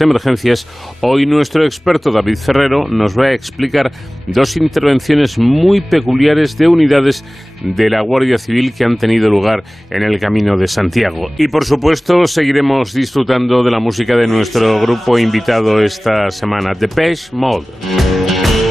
emergencias, hoy nuestro experto David Ferrero nos va a explicar dos intervenciones muy peculiares de unidades de la Guardia Civil que han tenido lugar en el Camino de Santiago. Y por supuesto seguiremos disfrutando de la música de nuestro grupo invitado esta semana, Depeche Mode. De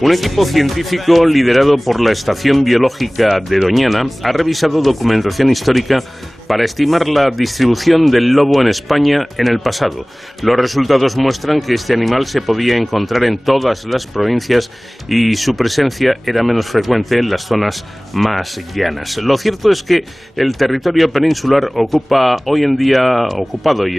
Un equipo científico liderado por la Estación Biológica de Doñana ha revisado documentación histórica para estimar la distribución del lobo en España en el pasado. Los resultados muestran que este animal se podía encontrar en todas las provincias y su presencia era menos frecuente en las zonas más llanas. Lo cierto es que el territorio peninsular ocupa hoy en día, ocupado hoy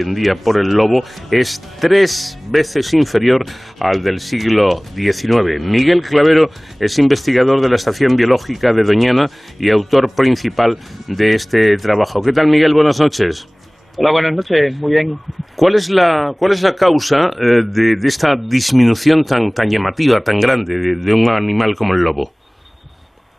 en día por el lobo, es tres veces inferior al del siglo XIX. Miguel Clavero es investigador de la Estación Biológica de Doñana y autor principal de este trabajo. ¿Qué tal, Miguel? Buenas noches. Hola, buenas noches. Muy bien. ¿Cuál es la, cuál es la causa eh, de, de, esta disminución tan, tan llamativa, tan grande de, de, un animal como el lobo?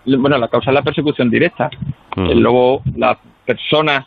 Bueno, la causa es la persecución directa. El lobo, las personas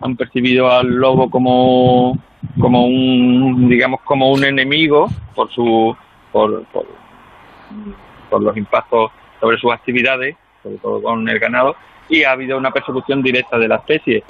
han percibido al lobo como, como un, digamos, como un enemigo por su, por, por, por los impactos sobre sus actividades, sobre todo con el ganado, y ha habido una persecución directa de la especie.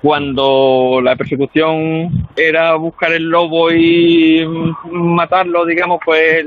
Cuando la persecución era buscar el lobo y matarlo, digamos, pues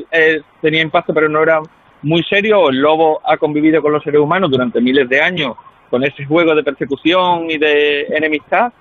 tenía impacto, pero no era muy serio. El lobo ha convivido con los seres humanos durante miles de años con ese juego de persecución y de enemistad,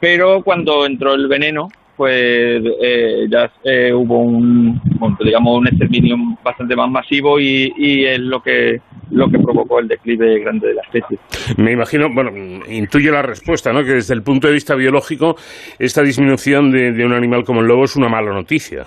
pero cuando entró el veneno, pues eh, ya eh, hubo un, digamos, un exterminio bastante más masivo y es lo que lo que provocó el declive grande de la especie. Me imagino, bueno, intuyo la respuesta, ¿no? Que desde el punto de vista biológico, esta disminución de, de un animal como el lobo es una mala noticia.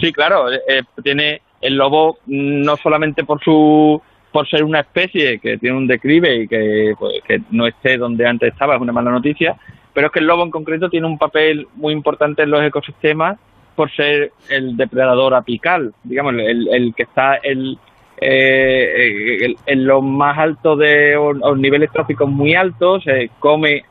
Sí, claro, eh, tiene el lobo no solamente por su por ser una especie que tiene un declive y que, pues, que no esté donde antes estaba es una mala noticia, pero es que el lobo en concreto tiene un papel muy importante en los ecosistemas por ser el depredador apical, digamos, el, el que está el, eh, el- en lo más alto de o- o niveles tróficos muy altos, eh, come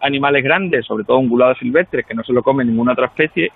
animales grandes, sobre todo ungulados silvestres, que no se lo come ninguna otra especie,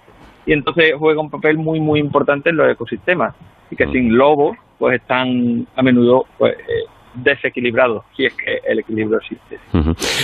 y entonces juega un papel muy, muy importante en los ecosistemas, y que sin lobos, pues están a menudo pues, eh, desequilibrados, si es que el equilibrio existe.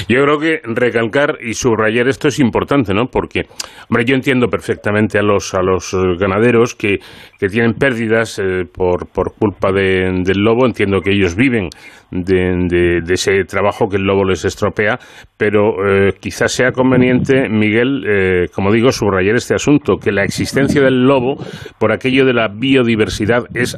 Yo creo que recalcar y subrayar esto es importante, ¿no? Porque, hombre, yo entiendo perfectamente a los a los eh, ganaderos que, que tienen pérdidas eh, por, por culpa de- del lobo. Entiendo que ellos viven de, de- de ese trabajo que el lobo les estropea, pero eh, quizás sea conveniente, Miguel, eh, como digo, subrayar este asunto, que la existencia del lobo, por aquello de la biodiversidad, es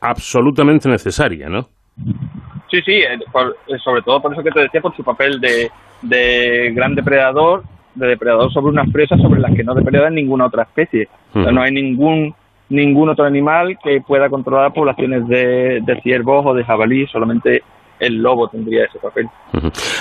absolutamente necesaria, ¿no? Sí, sí, eh, por- eh, sobre todo por eso que te decía, por su papel de, de gran depredador, de depredador sobre unas presas sobre las que no depreda ninguna otra especie. O sea, no hay ningún ningún otro animal que pueda controlar poblaciones de, de ciervos o de jabalí, solamente el lobo tendría ese papel.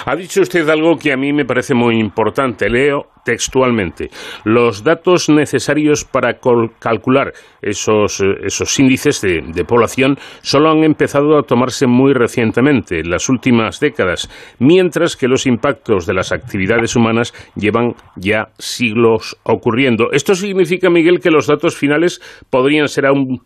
Ha dicho usted algo que a mí me parece muy importante. Leo textualmente. Los datos necesarios para calcular esos, eh, esos índices de, de población solo han empezado a tomarse muy recientemente, en las últimas décadas, mientras que los impactos de las actividades humanas llevan ya siglos ocurriendo. ¿Esto significa, Miguel, que los datos finales podrían ser aún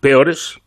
peores?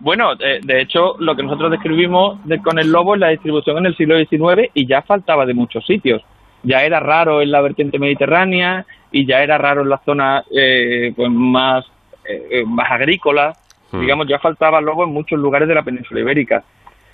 Bueno, de, de hecho, lo que nosotros describimos de- con el lobo es la distribución en el siglo XIX y ya faltaba de muchos sitios. Ya era raro en la vertiente mediterránea y ya era raro en la zona eh, pues más, eh, más agrícola. Hmm. Digamos, ya faltaba lobo en muchos lugares de la península ibérica.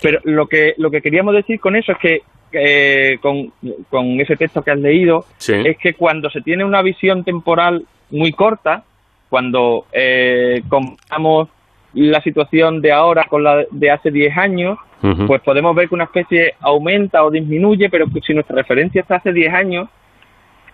Pero lo que, lo que queríamos decir con eso es que, eh, con, con ese texto que has leído, Sí. es que cuando se tiene una visión temporal muy corta, cuando eh, comparamos la situación de ahora con la de hace 10 años, pues podemos ver que una especie aumenta o disminuye, pero que si nuestra referencia está hace 10 años,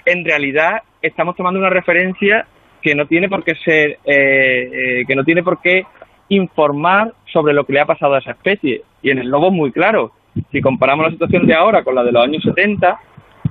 en realidad estamos tomando una referencia que no tiene por qué ser, eh, eh, que no tiene por qué informar sobre lo que le ha pasado a esa especie. Y en el lobo es muy claro. Si comparamos la situación de ahora con la de los años 70,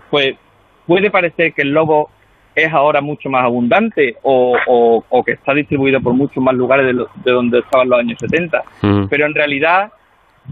pues puede parecer que el lobo es ahora mucho más abundante o, o- o que está distribuido por muchos más lugares de, lo- de donde estaban los años 70. Ujú. Pero en realidad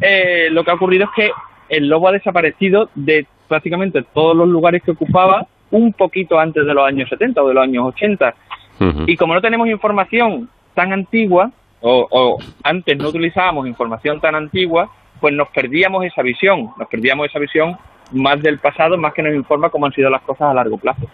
eh, lo que ha ocurrido es que el lobo ha desaparecido de prácticamente todos los lugares que ocupaba un poquito antes de los años 70 o de los años 80. Ujú. Y como no tenemos información tan antigua, o, o antes no utilizábamos información tan antigua, pues nos perdíamos esa visión, nos perdíamos esa visión más del pasado, más que nos informa cómo han sido las cosas a largo plazo.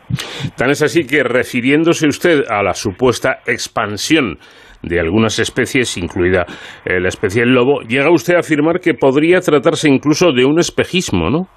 Tan es así que, refiriéndose usted a la supuesta expansión de algunas especies, incluida eh, la especie del lobo, llega usted a afirmar que podría tratarse incluso de un espejismo, ¿no?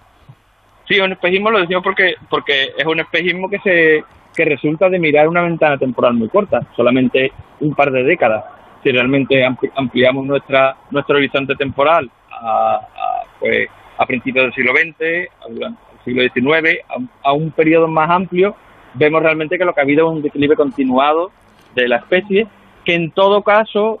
Sí, un espejismo lo decimos porque, porque es un espejismo que se que resulta de mirar una ventana temporal muy corta, solamente un par de décadas. Si realmente ampli- ampliamos nuestra nuestro horizonte temporal a, a, pues, a principios del siglo XX, al, siglo XIX, a, un periodo más amplio, vemos realmente que lo que ha habido es un declive continuado de la especie, que en todo caso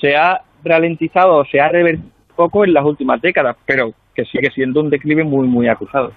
se ha ralentizado o se ha revertido poco en las últimas décadas, pero que sigue siendo un declive muy, muy acusado.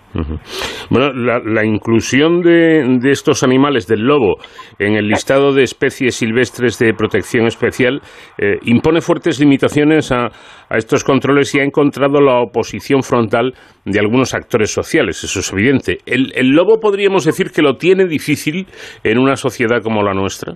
Bueno, la, la inclusión de, de estos animales del lobo en el listado de especies silvestres de protección especial eh, impone fuertes limitaciones a, a estos controles y ha encontrado la oposición frontal de algunos actores sociales, eso es evidente. ¿El, el lobo podríamos decir que lo tiene difícil en una sociedad como la nuestra?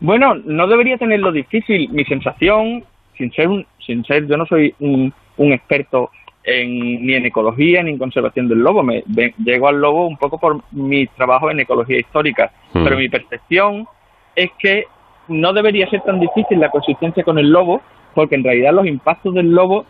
Bueno, no debería tenerlo difícil. Mi sensación, sin ser, un, sin ser yo no soy un, un experto en, ni en ecología ni en conservación del lobo. Me, ve- llego al lobo un poco por mi trabajo en ecología histórica. Mm. Pero mi percepción es que no debería ser tan difícil la coexistencia con el lobo, porque en realidad los impactos del lobo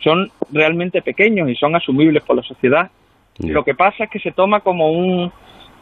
son realmente pequeños y son asumibles por la sociedad. Lo que pasa es que se toma como un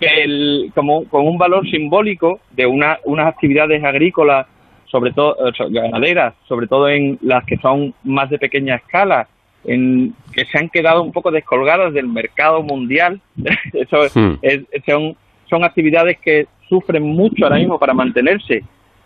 el- como, como un valor simbólico de una, unas actividades agrícolas, sobre todo eh, ganaderas, sobre todo en las que son más de pequeña escala, en, que se han quedado un poco descolgadas del mercado mundial. Eso es- Hmm. es- son, son actividades que sufren mucho ahora mismo para mantenerse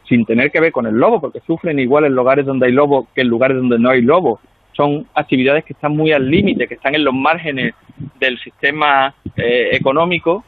sin tener que ver con el lobo, porque sufren igual en lugares donde hay lobo que en lugares donde no hay lobo. Son actividades que están muy al límite, que están en los márgenes del sistema eh, económico.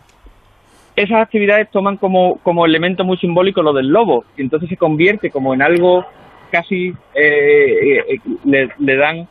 Esas actividades toman como, como elemento muy simbólico lo del lobo, y entonces se convierte como en algo casi, eh, eh, le, le dan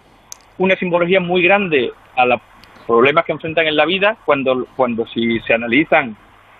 una simbología muy grande a los problemas que enfrentan en la vida, cuando, cuando si se analizan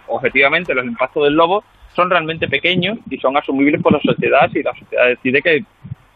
objetivamente los impactos del lobo, son realmente pequeños y son asumibles por la sociedad si la sociedad decide que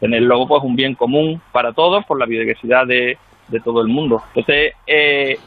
tener lobo pues, es un bien común para todos por la biodiversidad de, de todo el mundo. Entonces, eh,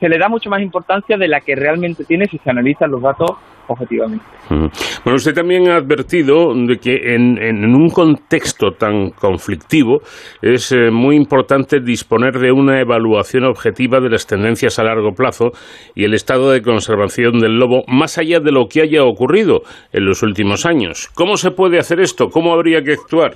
se le da mucho más importancia de la que realmente tiene si se analizan los datos objetivamente. Bueno, usted también ha advertido de que en, en un contexto tan conflictivo es eh, muy importante disponer de una evaluación objetiva de las tendencias a largo plazo y el estado de conservación del lobo, más allá de lo que haya ocurrido en los últimos años. ¿Cómo se puede hacer esto? ¿Cómo habría que actuar?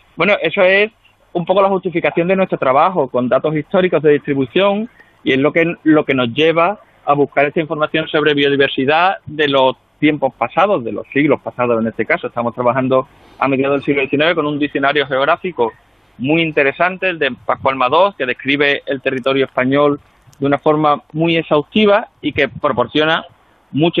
Bueno, eso es un poco la justificación de nuestro trabajo con datos históricos de distribución y es lo que, lo que nos lleva a buscar esta información sobre biodiversidad de los tiempos pasados, de los siglos pasados en este caso. Estamos trabajando a mediados del siglo XIX con un diccionario geográfico muy interesante, el de Pascual Madós, que describe el territorio español de una forma muy exhaustiva y que proporciona mucha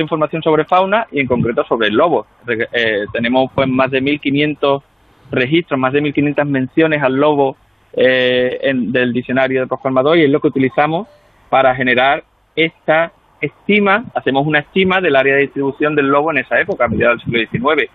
información sobre fauna y en concreto sobre el lobo. Eh, tenemos pues más de 1.500 registros, más de 1.500 menciones al lobo eh, en- del diccionario de Pascual Madó y es lo que utilizamos para generar esta estima, hacemos una estima del área de distribución del lobo en esa época, a mediados del siglo XIX.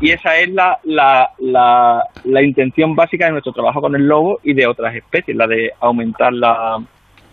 Y esa es la, la, la, la intención básica de nuestro trabajo con el lobo y de otras especies, la de aumentar la,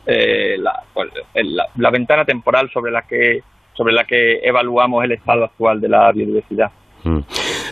eh, la, pues, la ventana temporal sobre la que sobre la que evaluamos el estado actual de la biodiversidad. Mm.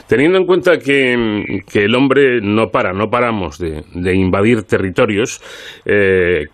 Teniendo en cuenta que, el hombre no para, no paramos de, de invadir territorios, eh,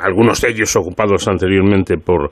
algunos de ellos ocupados anteriormente por,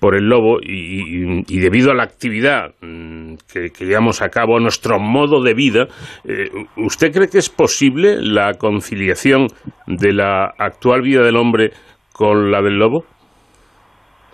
por el lobo y, debido a la actividad mm, que, que llevamos a cabo, nuestro modo de vida, eh, ¿usted cree que es posible la conciliación de la actual vida del hombre con la del lobo?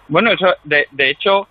Bueno, eso de, de hecho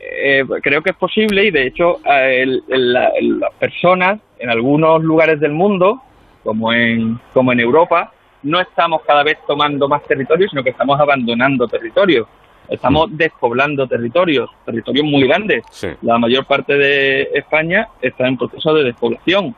eh, creo que es posible y de hecho el- el- la- el- las personas en algunos lugares del mundo, como en, como en Europa, no estamos cada vez tomando más territorios, sino que estamos abandonando territorios. Estamos despoblando territorios, territorios muy grandes. La mayor parte de España está en proceso de despoblación.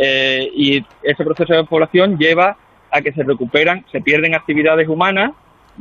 Eh, y ese proceso de despoblación lleva a que se recuperan, se pierden actividades humanas,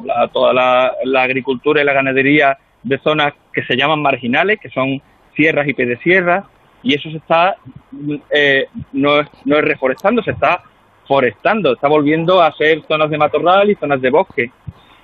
la- toda la, la agricultura y la ganadería de zonas que se llaman marginales, que son sierras y pedesierras, y eso se está, eh, no, es- no es reforestando, se está forestando, está volviendo a ser zonas de matorral y zonas de bosque.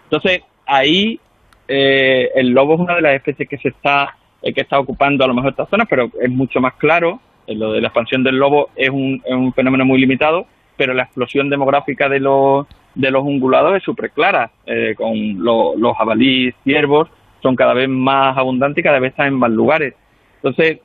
Entonces, ahí eh, el lobo es una de las especies que se está eh, que está ocupando a lo mejor estas zonas, pero es mucho más claro. eh, Lo de la expansión del lobo es un, es un fenómeno muy limitado, pero la explosión demográfica de los de los ungulados es súper clara, eh, con lo- los jabalíes, ciervos, son cada vez más abundantes y cada vez están en más lugares. Entonces,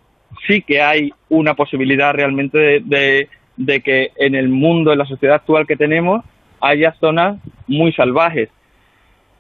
sí que hay una posibilidad realmente de, que en el mundo, en la sociedad actual que tenemos, haya zonas muy salvajes.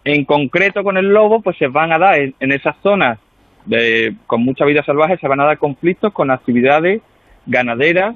En concreto con el lobo, pues se van a dar en, en esas zonas de, con mucha vida salvaje, se van a dar conflictos con actividades ganaderas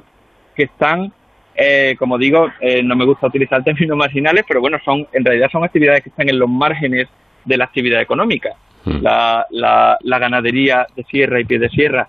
que están Eh, como digo, eh, no me gusta utilizar términos marginales, pero bueno, son en realidad son actividades que están en los márgenes de la actividad económica. La, la, la ganadería de sierra y pie de sierra.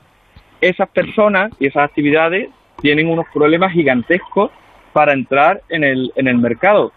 Esas personas y esas actividades tienen unos problemas gigantescos para entrar en el, en el mercado.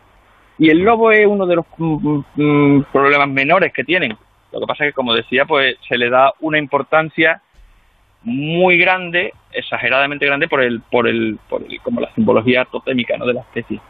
Y el lobo es uno de los mm, mm, problemas menores que tienen. Lo que pasa es que, como decía, pues se le da una importancia muy grande, exageradamente grande por el, por el, por el como la simbología totémica ¿no? de la especie.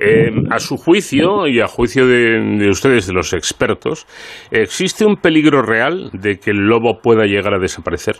Eh, a su juicio y a juicio de, de ustedes, de los expertos, ¿existe un peligro real de que el lobo pueda llegar a desaparecer?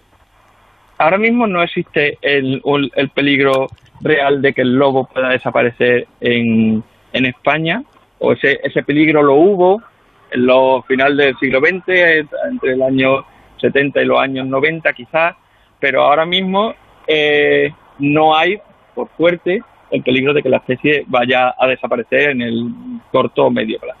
Ahora mismo no existe el, el peligro real de que el lobo pueda desaparecer en, en España, o ese, ese peligro lo hubo en los final del siglo XX, eh, entre el año 70 y los años 90 quizás, pero ahora mismo eh, no hay, por suerte, el peligro de que la especie vaya a desaparecer en el corto o medio plazo.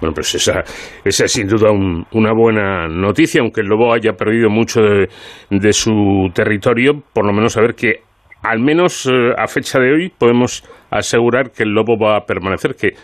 Bueno, pues esa, esa es sin duda un- una buena noticia, aunque el lobo haya perdido mucho de, de su territorio, por lo menos saber que al menos eh, a fecha de hoy podemos asegurar que el lobo va a permanecer, que,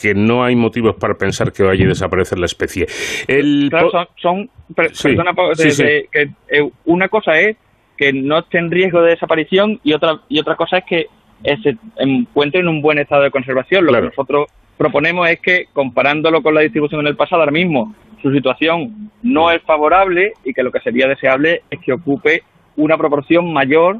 que no hay motivos para pensar que vaya a desaparecer la especie. El Claro, po- son, Sí, sí, de- sí. de- que eh, una cosa es que no esté en riesgo de desaparición y otra y otra cosa es que eh, se encuentre en un buen estado de conservación. Lo que nosotros proponemos es que comparándolo con la distribución en el pasado, ahora mismo su situación no es favorable y que lo que sería deseable es que ocupe una proporción mayor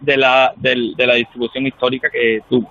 de la, de la distribución histórica que tuvo.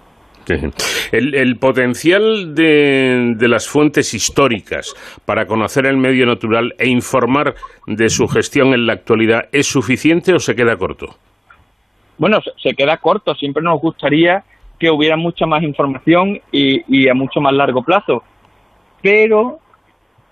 El, el potencial de, de las fuentes históricas para conocer el medio natural e informar de su gestión en la actualidad es suficiente o se queda corto? bueno, se, queda corto. Siempre nos gustaría que hubiera mucha más información y, y a mucho más largo plazo. Pero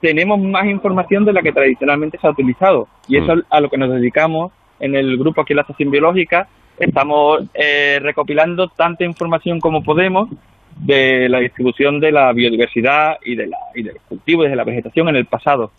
tenemos más información de la que tradicionalmente se ha utilizado. Y eso es a lo que nos dedicamos en el grupo aquí en la Estación Biológica. Estamos eh, recopilando tanta información como podemos de la distribución de la biodiversidad y de, la, y de los cultivos y de la vegetación en el pasado.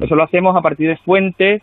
Eso lo hacemos a partir de fuentes,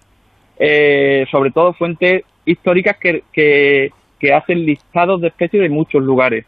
eh, sobre todo fuentes históricas que, que, que hacen listados de especies de muchos lugares.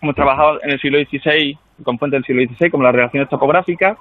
Hemos trabajado en el siglo XVI, con fuentes del siglo XVI, como las relaciones topográficas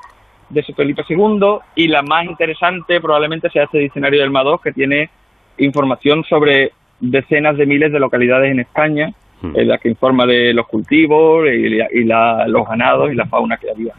de Felipe II, y la más interesante probablemente sea este diccionario del Madoc, que tiene información sobre decenas de miles de localidades en España, en las que informa de los cultivos y, la- y la- los ganados y la fauna que había.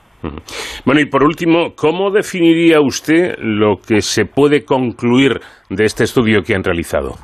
Bueno, y por último, ¿cómo definiría usted lo que se puede concluir de este estudio que han realizado?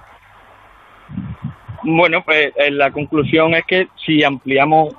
Bueno, pues eh, la conclusión es que si ampliamos,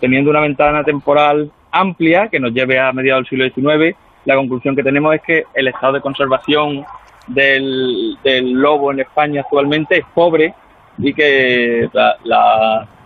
teniendo una ventana temporal amplia que nos lleve a mediados del siglo XIX, la conclusión que tenemos es que el estado de conservación del, lobo en España actualmente es pobre y que la,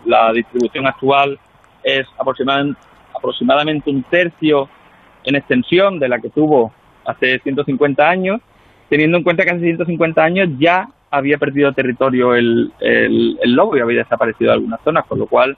la- distribución actual es aproximadamente, un tercio en extensión de la que tuvo hace 150 años, teniendo en cuenta que hace 150 años ya había perdido territorio el lobo y había desaparecido de algunas zonas, con lo cual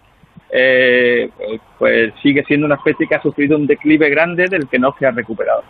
eh, pues, pues sigue siendo una especie que ha sufrido un declive grande del que no se ha recuperado.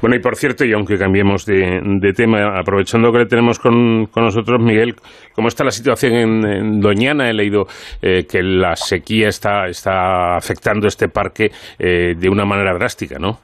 Bueno, y por cierto, y aunque cambiemos de, de tema, aprovechando que le tenemos con, con nosotros, Miguel, ¿cómo está la situación en, en Doñana? He leído eh, que la sequía está, está afectando este parque eh, de una manera drástica, ¿no?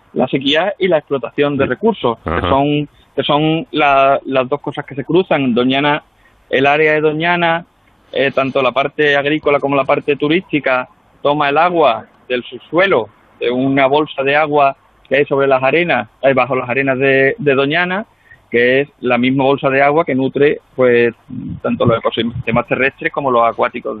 la sequía y la explotación de recursos, que son, que son la- las dos cosas que se cruzan. Doñana, el área de Doñana, eh, tanto la parte agrícola como la parte turística, toma el agua del subsuelo, de una bolsa de agua que hay sobre las arenas, hay bajo las arenas de, de Doñana, que es la misma bolsa de agua que nutre pues tanto los ecosistemas terrestres como los acuáticos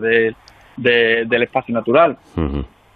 de- de- del espacio natural.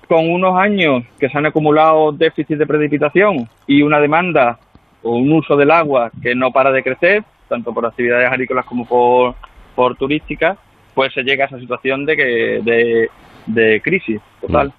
Con unos años que se han acumulado déficit de precipitación y una demanda o un uso del agua que no para de crecer, tanto por actividades agrícolas como por, por turísticas, pues se llega a esa situación de, que, de, de crisis total.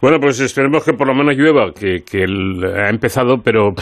Bueno, pues esperemos que por lo menos llueva, que, que el- ha empezado, pero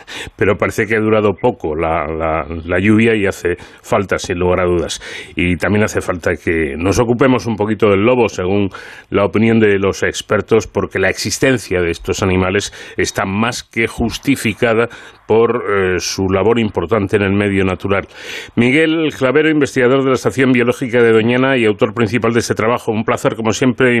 pero parece que ha durado poco la, la, la lluvia y hace falta, sin lugar a dudas. Y también hace falta que nos ocupemos un poquito del lobo, según la opinión de los expertos, porque la existencia de estos animales está más que justificada por eh, su labor importante en el medio natural. Miguel Clavero, investigador de la Estación Biológica de Doñana y autor principal de este trabajo. Un placer, como siempre, y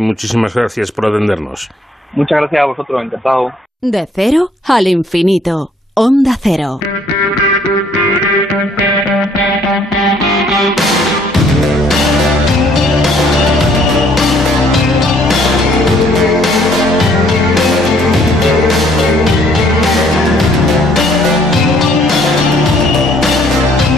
muchísimas gracias por atendernos. Muchas gracias a vosotros, encantado. De cero al infinito. Onda cero.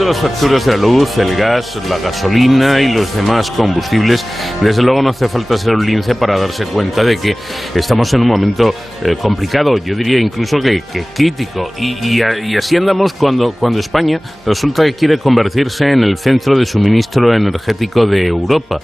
Observando las facturas de la luz, el gas, la gasolina y los demás combustibles, desde luego no hace falta ser un lince para darse cuenta de que estamos en un momento eh, complicado, yo diría incluso que, que crítico. Y, y y así andamos cuando, cuando España resulta que quiere convertirse en el centro de suministro energético de Europa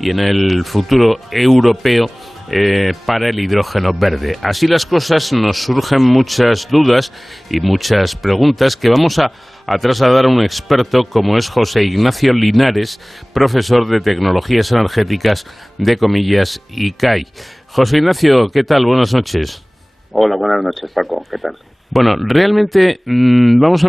y en el futuro europeo eh, para el hidrógeno verde. Así las cosas nos surgen muchas dudas y muchas preguntas que vamos a, a trasladar a un experto como es José Ignacio Linares, profesor de Tecnologías Energéticas de Comillas ICAI. José Ignacio, ¿qué tal? Buenas noches. Hola, buenas noches, Paco. ¿Qué tal? Bueno, realmente mm, vamos a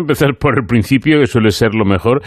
empezar por el principio, que suele ser lo mejor.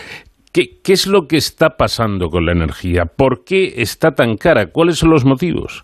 ¿Qué, ¿Qué es lo que está pasando con la energía? ¿Por qué está tan cara? ¿Cuáles son los motivos?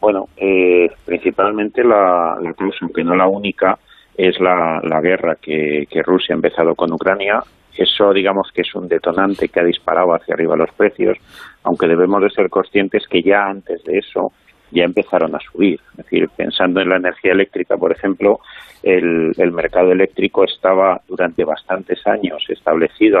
Bueno, eh, principalmente la, la causa, aunque no la única, es la, la guerra que, que Rusia ha empezado con Ucrania. Eso, digamos, que es un detonante que ha disparado hacia arriba los precios, aunque debemos de ser conscientes que ya antes de eso ya empezaron a subir. Es decir, pensando en la energía eléctrica, por ejemplo, el, el mercado eléctrico estaba durante bastantes años establecido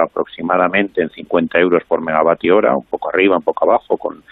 aproximadamente en 50 euros por megavatio hora, un poco arriba, un poco abajo, con,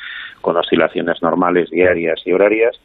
con oscilaciones normales diarias y horarias,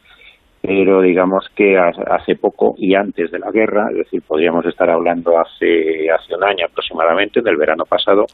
pero digamos que ha- hace poco y antes de la guerra, es decir, podríamos estar hablando hace, hace un año aproximadamente, del verano pasado,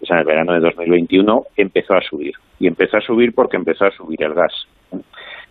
o sea, en el verano de 2021, empezó a subir. Y empezó a subir porque empezó a subir el gas.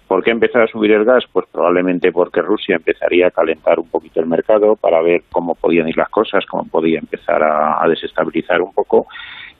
¿Por qué empezó a subir el gas? Pues probablemente porque Rusia empezaría a calentar un poquito el mercado para ver cómo podían ir las cosas, cómo podía empezar a, a desestabilizar un poco.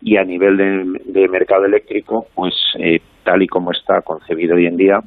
Y a nivel de, de mercado eléctrico, pues eh, tal y como está concebido hoy en día,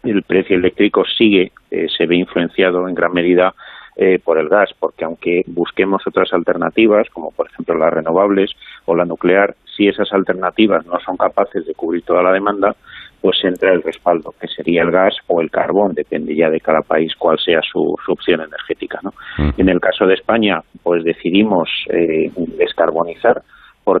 el precio eléctrico sigue, eh, se ve influenciado en gran medida eh, por el gas, porque aunque busquemos otras alternativas, como por ejemplo las renovables o la nuclear, si esas alternativas no son capaces de cubrir toda la demanda, pues entra el respaldo, que sería el gas o el carbón, depende ya de cada país cuál sea su, su opción energética. ¿no? En el caso de España, pues decidimos eh, descarbonizar, por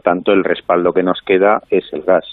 tanto el respaldo que nos queda es el gas.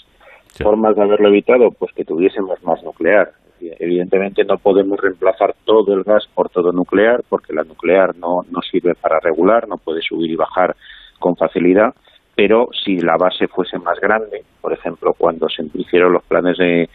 Formas de haberlo evitado, pues que tuviésemos más nuclear. Evidentemente no podemos reemplazar todo el gas por todo nuclear, porque la nuclear no, no sirve para regular, no puede subir y bajar con facilidad pero si la base fuese más grande, por ejemplo, cuando se hicieron los planes de,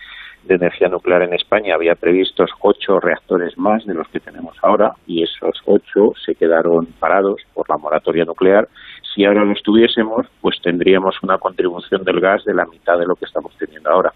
energía nuclear en España había previstos ocho reactores más de los que tenemos ahora y esos ocho se quedaron parados por la moratoria nuclear. Si ahora los tuviésemos, pues tendríamos una contribución del gas de la mitad de lo que estamos teniendo ahora.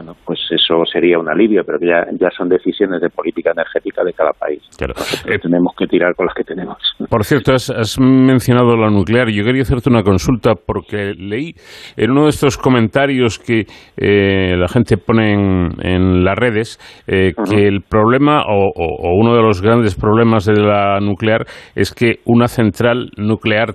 Bueno, pues eso sería un alivio, pero ya, ya son decisiones de política energética de cada país. Claro. Nosotros tenemos que tirar con las que tenemos. Por cierto, has, has mencionado la nuclear. Yo quería hacerte una consulta porque leí en uno de estos comentarios que eh, la gente pone en, en las redes eh, que el problema o, o- o uno de los grandes problemas de la nuclear es que una central nuclear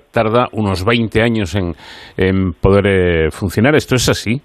tarda unos 20 años en, en poder eh, funcionar. ¿Esto es así?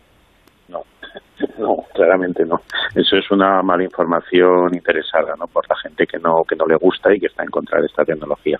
No, claramente no. Eso es una mala información interesada, ¿no? Por la gente que no que no le gusta y que está en contra de esta tecnología.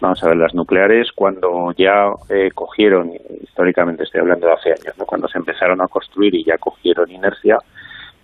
Vamos a ver, las nucleares cuando ya eh, cogieron, históricamente estoy hablando de hace años, ¿no? Cuando se empezaron a construir y ya cogieron inercia,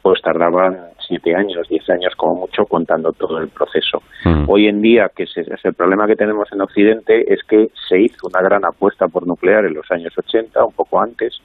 pues tardaban siete años, diez años como mucho contando todo el proceso. Hoy en día, que es, es el problema que tenemos en Occidente, es que se hizo una gran apuesta por nuclear en los años 80, un poco antes,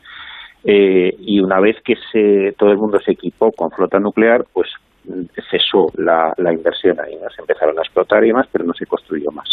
eh, y una vez que se, todo el mundo se equipó con flota nuclear, pues mm, cesó la, inversión ahí, ¿no? se empezaron a explotar y demás, pero no se construyó más.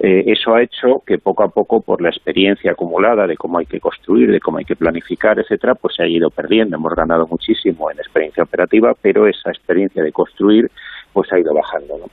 Eh, eso ha hecho que poco a poco, por la experiencia acumulada de cómo hay que construir, de cómo hay que planificar, etcétera, pues se ha ido perdiendo. Hemos ganado muchísimo en experiencia operativa, pero esa experiencia de construir, pues ha ido bajando. ¿no?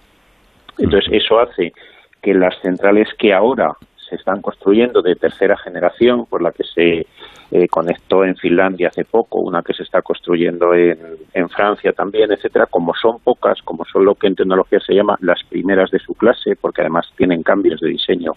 Entonces, eso hace que las centrales que ahora se están construyendo de tercera generación, por la que se eh, conectó en Finlandia hace poco, una que se está construyendo en, Francia también, etcétera, como son pocas, como son lo que en tecnología se llama las primeras de su clase, porque además tienen cambios de diseño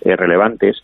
eh, relevantes,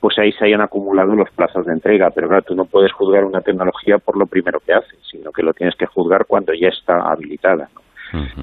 pues ahí se hayan acumulado los plazos de entrega. Pero claro, tú no puedes juzgar una tecnología por lo primero que hace, sino que lo tienes que juzgar cuando ya está habilitada. ¿no?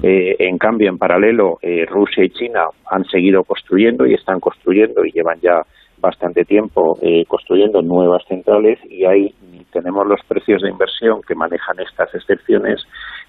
Eh, en cambio, en paralelo, eh, Rusia y China han seguido construyendo y están construyendo y llevan ya bastante tiempo eh, construyendo nuevas centrales y ahí ni tenemos los precios de inversión que manejan estas excepciones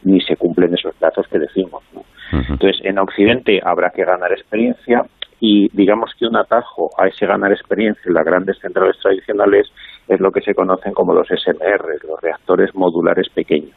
ni se cumplen esos plazos que decimos. ¿no? Entonces, en Occidente habrá que ganar experiencia y digamos que un atajo a ese ganar experiencia en las grandes centrales tradicionales es lo que se conocen como los SMR, los reactores modulares pequeños.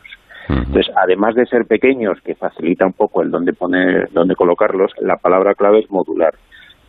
Entonces, además de ser pequeños, que facilita un poco el dónde poner, dónde colocarlos, la palabra clave es modular.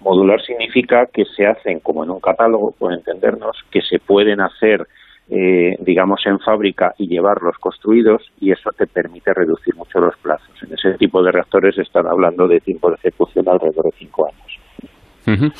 Modular significa que se hacen como en un catálogo, por entendernos, que se pueden hacer, eh, digamos, en fábrica y llevarlos construidos y eso te permite reducir mucho los plazos. En ese tipo de reactores están hablando de tiempo de ejecución alrededor de cinco años.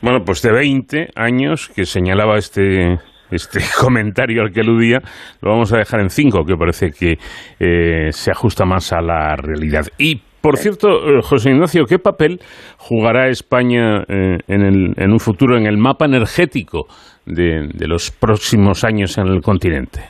Bueno, pues de 20 años que señalaba este este comentario al que aludía, lo vamos a dejar en 5, que parece que eh, se ajusta más a la realidad. Y, por cierto, eh, José Ignacio, ¿qué papel jugará España eh, en, el- en un futuro en el mapa energético de, los próximos años en el continente?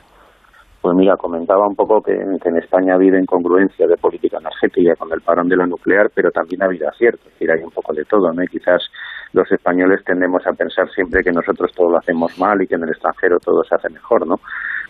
Pues mira, comentaba un poco que, que en España ha habido incongruencia de política energética con el parón de la nuclear, pero también ha habido aciertos, es decir, hay un poco de todo, ¿no? Quizás los españoles tendemos a pensar siempre que nosotros todo lo hacemos mal y que en el extranjero todo se hace mejor, ¿no?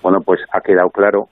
Bueno, pues ha quedado claro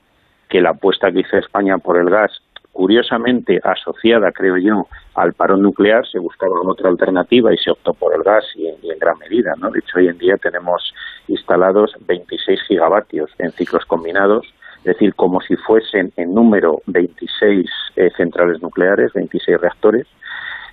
que la apuesta que hizo España por el gas, curiosamente asociada, creo yo, al parón nuclear, se buscaba otra alternativa y se optó por el gas y en, gran medida, ¿no? De hecho, hoy en día tenemos instalados 26 gigavatios en ciclos combinados, es decir, como si fuesen en número 26 eh, centrales nucleares, 26 reactores.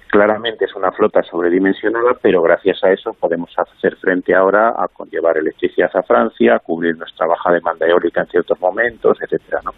Claramente es una flota sobredimensionada, pero gracias a eso podemos hacer frente ahora a conllevar electricidad a Francia, a cubrir nuestra baja demanda eólica en ciertos momentos, etcétera, ¿no?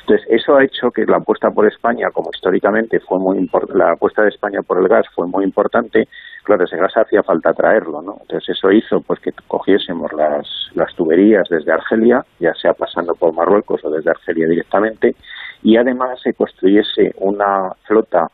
Entonces, eso ha hecho que la apuesta por España, como históricamente fue muy impor- la apuesta de España por el gas fue muy importante, claro, ese gas hacía falta traerlo, ¿no? Entonces, eso hizo pues que cogiésemos las, las tuberías desde Argelia, ya sea pasando por Marruecos o desde Argelia directamente, y además se construyese una flota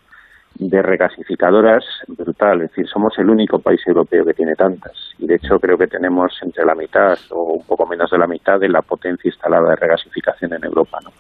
de regasificadoras brutal. Es decir, somos el único país europeo que tiene tantas. Y de hecho creo que tenemos entre la mitad o un poco menos de la mitad de la potencia instalada de regasificación en Europa. ¿no?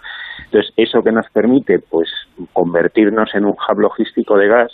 Entonces, eso que nos permite pues convertirnos en un hub logístico de gas,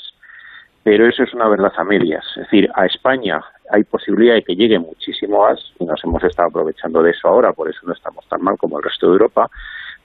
pero eso es una verdad a medias. Es decir, a España hay posibilidad de que llegue muchísimo gas y nos hemos estado aprovechando de eso ahora, por eso no estamos tan mal como el resto de Europa,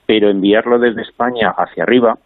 pero enviarlo desde España hacia arriba,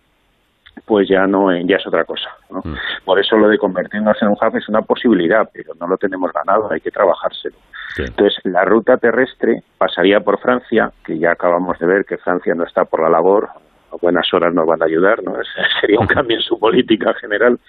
pues ya no ya es otra cosa. ¿no? Por eso lo de convertirnos en un hub es una posibilidad, pero no lo tenemos ganado, hay que trabajárselo. Entonces, la ruta terrestre pasaría por Francia, que ya acabamos de ver que Francia no está por la labor, a buenas horas nos van a ayudar, ¿no? Sería un cambio en su política general.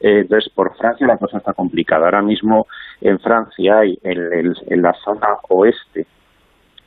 Eh, entonces, por Francia la cosa está complicada. Ahora mismo en Francia hay en, el- en la zona oeste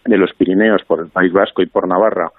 de los Pirineos, por el País Vasco y por Navarra,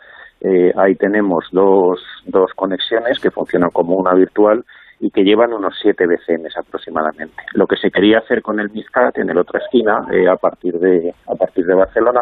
eh, ahí tenemos dos, dos conexiones que funcionan como una virtual y que llevan unos 7 BCM aproximadamente. Lo que se quería hacer con el Miscat en la otra esquina, eh, a partir de a partir de Barcelona,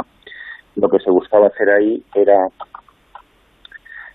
lo que se buscaba hacer ahí era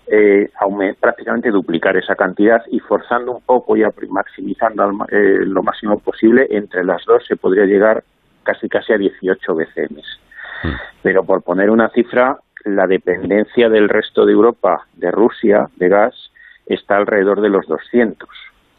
eh, prácticamente duplicar esa cantidad y forzando un poco y maximizando al eh, lo máximo posible, entre las dos se podría llegar casi casi a 18 BCM. Pero por poner una cifra, la dependencia del resto de Europa de Rusia de gas está alrededor de los 200.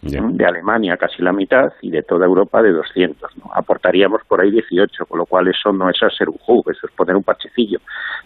¿no? De Alemania casi la mitad y de toda Europa de 200. ¿no? Aportaríamos por ahí 18, con lo cual eso no es hacer un hub, eso es poner un parchecillo,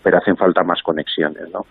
pero hacen falta más conexiones. ¿no?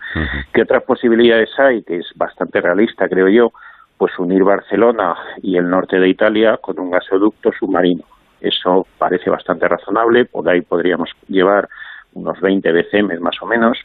¿Qué otras posibilidades hay? Que es bastante realista, creo yo, pues unir Barcelona y el norte de Italia con un gasoducto submarino. Eso parece bastante razonable, por ahí podríamos llevar unos 20 BCM más o menos.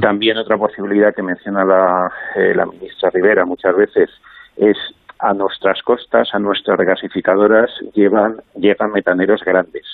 También otra posibilidad que menciona la, eh, la ministra Rivera muchas veces es a nuestras costas, a nuestras regasificadoras, llevan, llegan metaneros grandes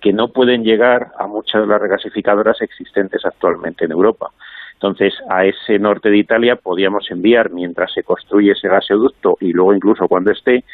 que no pueden llegar a muchas de las regasificadoras existentes actualmente en Europa. Entonces, a ese norte de Italia podíamos enviar, mientras se construye ese gasoducto y luego incluso cuando esté,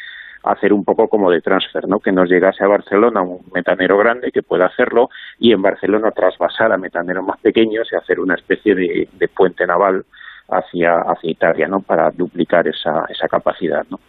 hacer un poco como de transfer, ¿no? Que nos llegase a Barcelona un metanero grande que pueda hacerlo y en Barcelona trasvasar a metaneros más pequeños y hacer una especie de, de puente naval hacia, hacia Italia, ¿no? Para duplicar esa, esa capacidad, ¿no?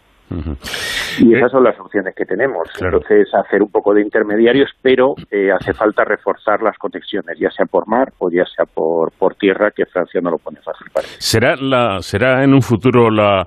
Y esas son las opciones que tenemos. Entonces, hacer un poco de intermediarios, pero eh, hace falta reforzar las conexiones, ya sea por mar o ya sea por, por tierra, que Francia no lo pone fácil para ¿Será, la, será en un futuro la,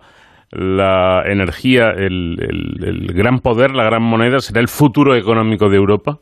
la energía el, el- gran poder, la gran moneda? ¿Será el futuro económico de Europa?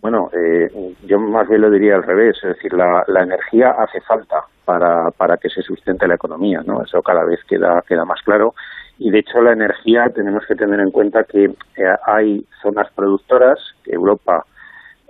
Bueno, eh, yo más bien lo diría al revés, es decir, la, la energía hace falta para, para que se sustente la economía, ¿no? Eso cada vez queda, queda más claro. Y de hecho la energía tenemos que tener en cuenta que eh, hay zonas productoras, que Europa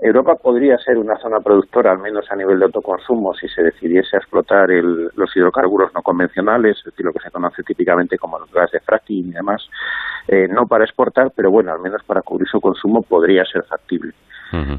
Europa podría ser una zona productora, al menos a nivel de autoconsumo, si se decidiese a explotar el- los hidrocarburos no convencionales, es decir, lo que se conoce típicamente como los de fracking y demás, eh, no para exportar, pero bueno, al menos para cubrir su consumo podría ser factible.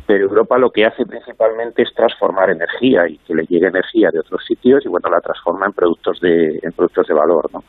Pero Europa lo que hace principalmente es transformar energía y que le llegue energía de otros sitios y bueno, la transforma en productos de, en productos de valor, ¿no?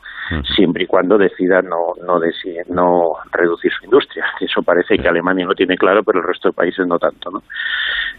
Siempre y cuando decida no, no, reducir su industria, que eso parece que Alemania lo tiene claro, pero el resto de países no tanto, ¿no?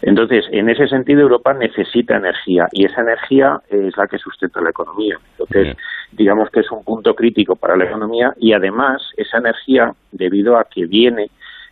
Entonces, en ese sentido, Europa necesita energía y esa energía es la que sustenta la economía. Entonces, digamos que es un punto crítico para la economía y además esa energía, debido a que viene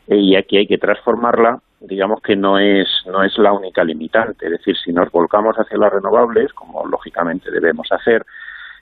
eh, y aquí hay que transformarla, digamos que no es no es la única limitante. Es decir, si nos volcamos hacia las renovables, como lógicamente debemos hacer,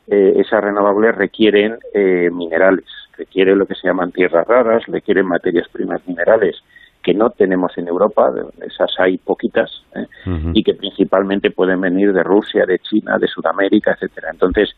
eh, esas renovables requieren eh, minerales, requieren lo que se llaman tierras raras, requieren materias primas minerales que no tenemos en Europa, esas hay poquitas, ¿eh? y que principalmente pueden venir de Rusia, de China, de Sudamérica, etcétera. Entonces,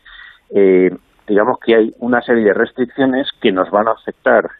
eh, digamos que hay una serie de restricciones que nos van a afectar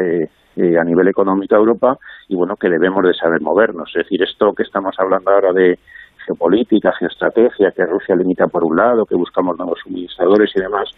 eh, eh, a nivel económico Europa y bueno que debemos de saber movernos. Es decir, esto que estamos hablando ahora de geopolítica, geoestrategia, que Rusia limita por un lado, que buscamos nuevos suministradores y demás,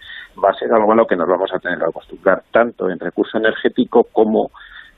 va a ser algo a lo que nos vamos a tener que acostumbrar, tanto en recurso energético como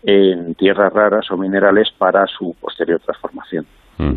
en tierras raras o minerales para su posterior transformación. Mm.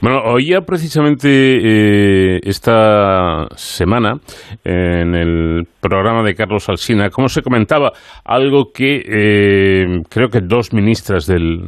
Bueno, oía precisamente eh, esta semana en el programa de Carlos Alsina cómo se comentaba algo que eh, creo que dos ministras del,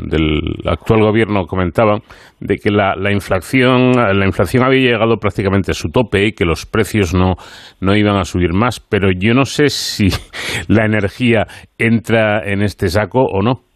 actual gobierno comentaban de que la, la, inflación la inflación había llegado prácticamente a su tope y que los precios no, no iban a subir más, pero yo no sé si la energía entra en este saco o no.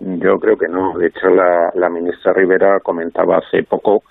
Yo creo que no. De hecho, la, la ministra Rivera comentaba hace poco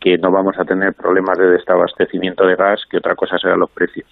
que no vamos a tener problemas de desabastecimiento de gas, que otra cosa serán los precios.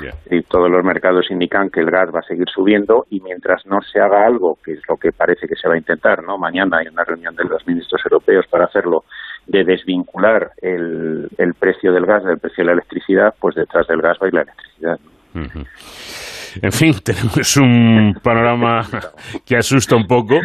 Yeah. Y todos los mercados indican que el gas va a seguir subiendo y mientras no se haga algo, que es lo que parece que se va a intentar, ¿no? Mañana hay una reunión de los ministros europeos para hacerlo, de desvincular el, el precio del gas del precio de la electricidad, pues detrás del gas va a ir la electricidad. Uh -huh. En fin, tenemos un panorama que asusta un poco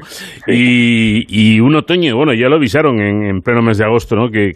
y, un otoño, bueno, ya lo avisaron en, en pleno mes de agosto, ¿no? Que,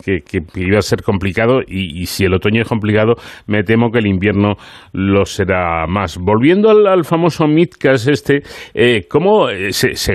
iba a ser complicado y, si el otoño es complicado, me temo que el invierno lo será más. Volviendo al, famoso MITCAS este, eh, ¿cómo ese, ese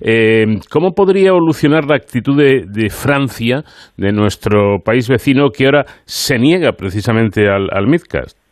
eh, cómo podría evolucionar la actitud de, Francia, de nuestro país vecino, que ahora se niega precisamente al, al MITCAS?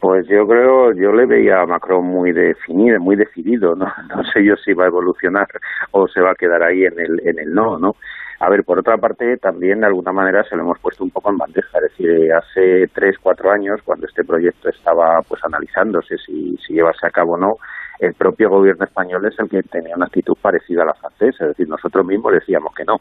Pues yo creo, yo le veía a Macron muy definido, muy decidido, ¿no? No sé yo si va a evolucionar o se va a quedar ahí en el, en el no, ¿no? A ver, por otra parte, también de alguna manera se lo hemos puesto un poco en bandeja. Es decir, hace tres, cuatro años, cuando este proyecto estaba pues analizándose si, si llevarse a cabo o no, el propio gobierno español es el que tenía una actitud parecida a la francesa. Es decir, nosotros mismos decíamos que no.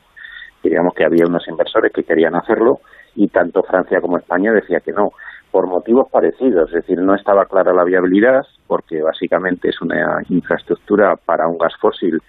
Queríamos que había unos inversores que querían hacerlo y tanto Francia como España decía que no por motivos parecidos, es decir, no estaba clara la viabilidad, porque básicamente es una infraestructura para un gas fósil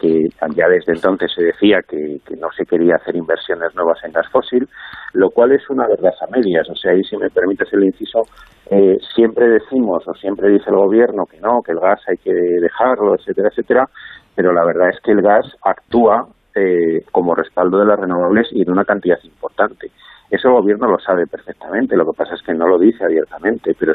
que ya desde entonces se decía que, no se quería hacer inversiones nuevas en gas fósil, lo cual es una verdad a medias. O sea, ahí si me permites el inciso, eh, siempre decimos o siempre dice el gobierno que no, que el gas hay que dejarlo, etcétera, etcétera, pero la verdad es que el gas actúa eh, como respaldo de las renovables y de una cantidad importante. Eso el gobierno lo sabe perfectamente, lo que pasa es que no lo dice abiertamente, pero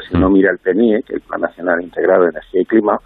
si uno mira el PNIE, que es el Plan Nacional Integrado de Energía y Clima,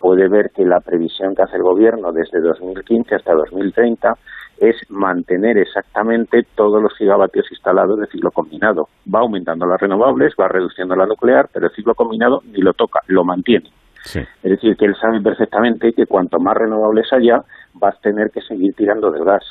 puede ver que la previsión que hace el gobierno desde 2015 hasta 2030 es mantener exactamente todos los gigavatios instalados de ciclo combinado. Va aumentando las renovables, va reduciendo la nuclear, pero el ciclo combinado ni lo toca, lo mantiene. Sí. Es decir, que él sabe perfectamente que cuanto más renovables haya, vas a tener que seguir tirando del gas.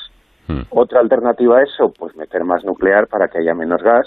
Mm. Otra alternativa a eso, pues meter más nuclear para que haya menos gas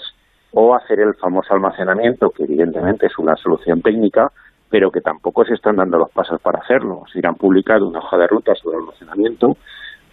o hacer el famoso almacenamiento, que evidentemente es una solución técnica, pero que tampoco se están dando los pasos para hacerlo. Se han publicado una hoja de ruta sobre almacenamiento,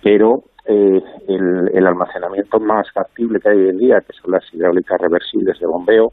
pero eh, el, el, almacenamiento más factible que hay hoy en día, que son las hidráulicas reversibles de bombeo,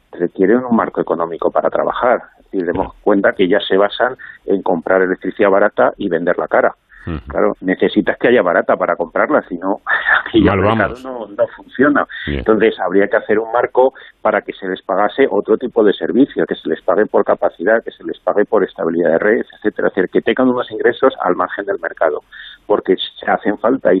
requieren un marco económico para trabajar. Decir, demos cuenta que ya se basan en comprar electricidad barata y venderla cara. Uh -huh. Claro, necesitas que haya barata para comprarla, si no, aquí el mercado no, no funciona. Entonces, habría que hacer un marco para que se les pagase otro tipo de servicio, que se les pague por capacidad, que se les pague por estabilidad de red, etcétera, es decir, que tengan unos ingresos al margen del mercado, porque se hacen falta y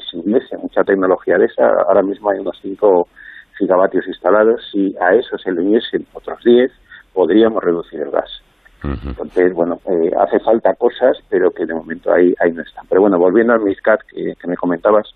si hubiese mucha tecnología de esa, ahora mismo hay unos 5 gigavatios instalados, si a eso se le uniesen otros 10, podríamos reducir el gas. Entonces, bueno, eh, hace falta cosas, pero que de momento ahí, ahí no están. Pero bueno, volviendo al MISCAT que, que me comentabas,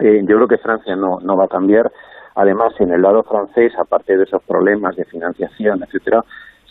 eh, yo creo que Francia no, no va a cambiar. Además, en el lado francés, aparte de esos problemas de financiación, etcétera,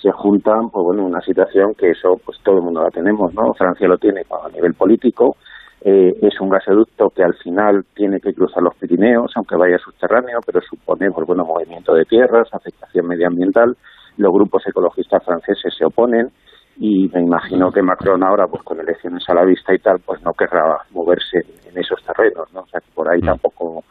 se juntan, pues bueno, una situación que eso, pues todo el mundo la tenemos, ¿no? Francia lo tiene a nivel político, eh, es un gasoducto que al final tiene que cruzar los Pirineos, aunque vaya subterráneo, pero supone, pues bueno, movimiento de tierras, afectación medioambiental, los grupos ecologistas franceses se oponen y me imagino que Macron ahora, pues con elecciones a la vista y tal, pues no querrá moverse en esos terrenos, ¿no? O sea, que por ahí tampoco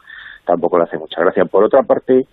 tampoco le hace mucha gracia. Por otra parte,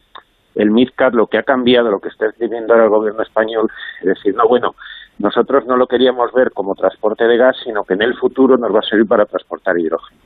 el MidCat lo que ha cambiado, lo que está escribiendo ahora el gobierno español, es decir, no, bueno, nosotros no lo queríamos ver como transporte de gas, sino que en el futuro nos va a servir para transportar hidrógeno.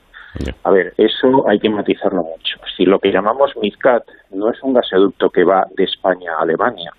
A ver, eso hay que matizarlo mucho. Si lo que llamamos MidCat no es un gasoducto que va de España a Alemania,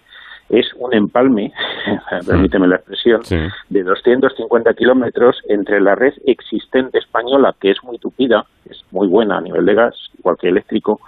es un empalme, permíteme la expresión, sí. de 250 kilómetros entre la red existente española, que es muy tupida, es muy buena a nivel de gas, igual que eléctrico,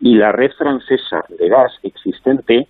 y la red francesa de gas existente,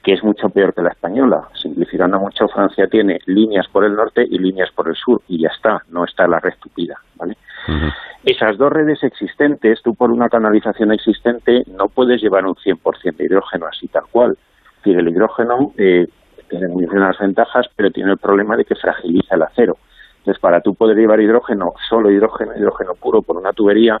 que es mucho peor que la española. Simplificando mucho, Francia tiene líneas por el norte y líneas por el sur, y ya está, no está la red tupida, ¿vale? Uh -huh. Esas dos redes existentes, tú por una canalización existente no puedes llevar un 100% de hidrógeno así tal cual. Decir, el hidrógeno eh, tiene muy buenas ventajas, pero tiene el problema de que fragiliza el acero. Entonces, para tú poder llevar hidrógeno, solo hidrógeno, hidrógeno puro por una tubería,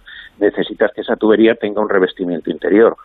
necesitas que esa tubería tenga un revestimiento interior.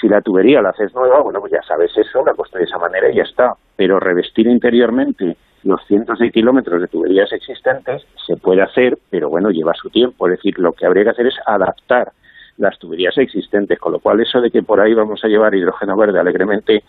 Si la tubería la haces nueva, bueno, pues ya sabes eso, la construyes de esa manera y ya está. Pero revestir interiormente los cientos de kilómetros de tuberías existentes se puede hacer, pero bueno, lleva su tiempo. Es decir, lo que habría que hacer es adaptar las tuberías existentes, con lo cual eso de que por ahí vamos a llevar hidrógeno verde alegremente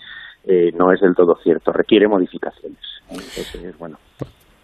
eh, no es del todo cierto, requiere modificaciones. Entonces, bueno.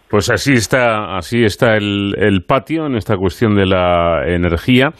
Pues así está, así está el, el, patio en esta cuestión de la energía,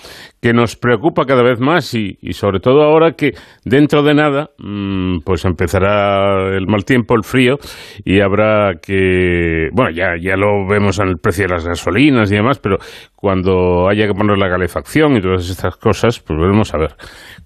que nos preocupa cada vez más y, sobre todo ahora que dentro de nada, mmm, pues empezará el mal tiempo, el frío, y habrá que, bueno, ya, ya lo vemos en el precio de las gasolinas y demás, pero cuando haya que poner la calefacción y todas estas cosas, pues veremos a ver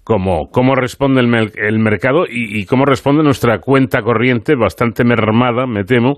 cómo, cómo responde el, el mercado y, y cómo responde nuestra cuenta corriente, bastante mermada, me temo,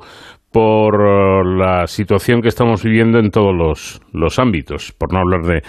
por uh, la situación que estamos viviendo en todos los, los, ámbitos, por no hablar de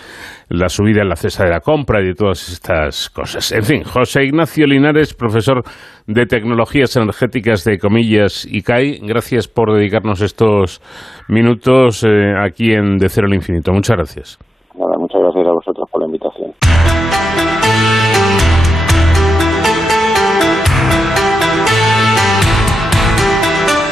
la subida en la cesa de la compra y de todas estas cosas. En fin, José Ignacio Linares, profesor de Tecnologías Energéticas de Comillas ICAI, gracias por dedicarnos estos minutos eh, aquí en De Cero al Infinito. Muchas gracias.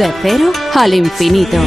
De cero al infinito.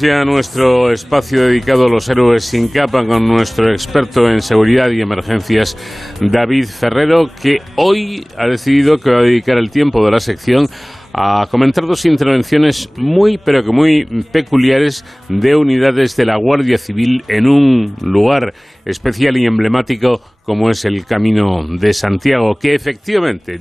Ya nuestro espacio dedicado a los héroes sin capa con nuestro experto en seguridad y emergencias, David Ferrero, que hoy ha decidido que va a dedicar el tiempo de la sección a comentar dos intervenciones muy, pero que muy peculiares de unidades de la Guardia Civil en un lugar especial y emblemático como es el Camino de Santiago, que efectivamente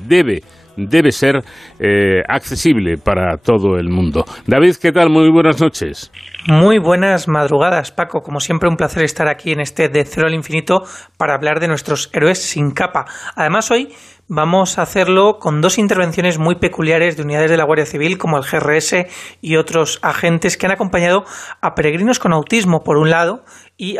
debe debe ser eh, accesible para todo el mundo. David, ¿qué tal? Muy buenas noches. Muy buenas madrugadas, Paco. Como siempre, un placer estar aquí en este De Cero al Infinito para hablar de nuestros héroes sin capa. Además, hoy vamos a hacerlo con dos intervenciones muy peculiares de unidades de la Guardia Civil, como el GRS y otros agentes que han acompañado a peregrinos con autismo, por un lado, y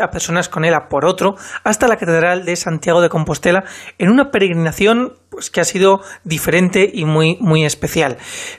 a personas con ELA por otro, hasta la Catedral de Santiago de Compostela, en una peregrinación pues, que ha sido diferente y muy, muy especial.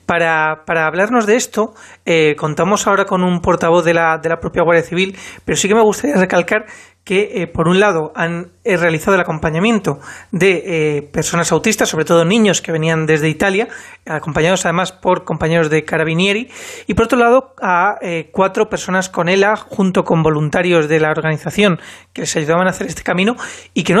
Para, para hablarnos de esto, eh, contamos ahora con un portavoz de la, de la propia Guardia Civil, pero sí que me gustaría recalcar que, eh, por un lado, han eh, realizado el acompañamiento de eh, personas autistas, sobre todo niños que venían desde Italia, acompañados además por compañeros de Carabinieri, y por otro lado, a eh, cuatro personas con ELA, junto con voluntarios de la organización que les ayudaban a hacer este camino, y que no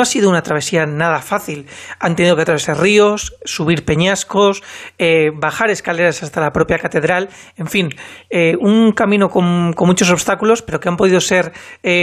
ha sido una travesía nada fácil. Han tenido que atravesar ríos, subir peñascos, bajar escaleras hasta la propia catedral, en fin, un camino con, con, muchos obstáculos, pero que han podido ser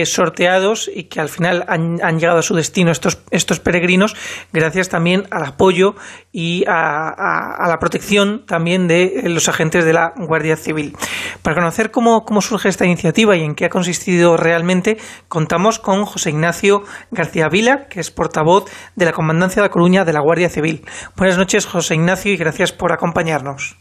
sorteados y que al final han, han, llegado a su destino estos, estos peregrinos gracias también al apoyo y a, a, a, la protección también de los agentes de la Guardia Civil. Para conocer cómo, cómo surge esta iniciativa y en qué ha consistido realmente, contamos con José Ignacio García Vila, que es portavoz de la Comandancia de la Coruña de la Guardia Civil. Buenas noches, José Ignacio, y gracias por acompañarnos.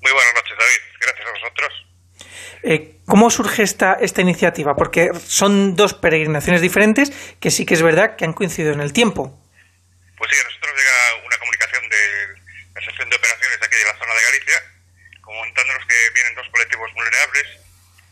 Muy buenas noches, David. Gracias a vosotros. Eh, ¿Cómo surge esta, esta iniciativa? Porque son dos peregrinaciones diferentes que sí que es verdad que han coincidido en el tiempo. Pues sí, a nosotros llega una comunicación de la sección de operaciones aquí de la zona de Galicia, comentándonos que vienen dos colectivos vulnerables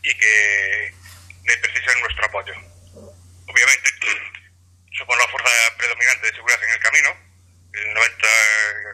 y que precisan nuestro apoyo. Obviamente, somos la fuerza predominante de seguridad en el camino, el 90,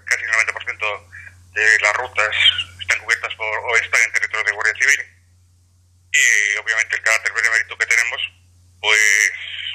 casi el 90% de las rutas están cubiertas por por, o están en territorio de Guardia Civil y obviamente el carácter benemérito que tenemos pues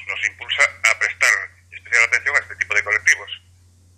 nos impulsa a prestar especial atención a este tipo de colectivos.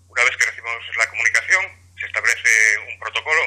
Una vez que recibimos la comunicación, se establece un protocolo.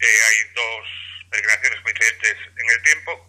Eh, hay dos peregrinaciones coincidentes en el tiempo.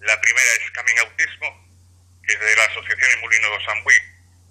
La primera es Camin Autismo, que es de la Asociación Emulino Sambuí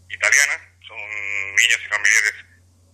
italiana. Son niños y familiares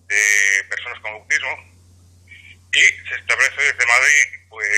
de personas con autismo. Y se establece desde Madrid, pues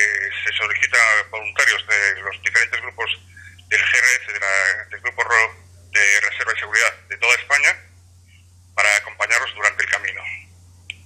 se solicitan voluntarios de los diferentes grupos del GRS, de la- del Grupo de Reserva y Seguridad de toda España, para acompañarlos durante el camino.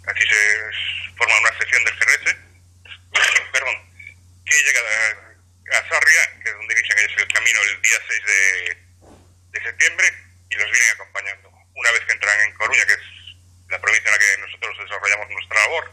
Así se forma una sección del GRS, perdón, que llega a, a Sarria, que es donde inician ellos el camino el día 6 de, de septiembre, y los vienen acompañando. Una vez que entran en Coruña, que es la provincia en la que nosotros desarrollamos nuestra labor,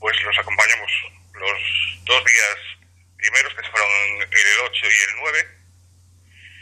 pues los acompañamos los dos días primeros, que fueron el 8 y el 9,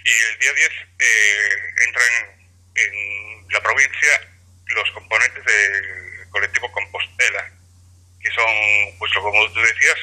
y el día 10 eh, entran en la provincia los componentes del colectivo Compostela, que son, pues como tú decías,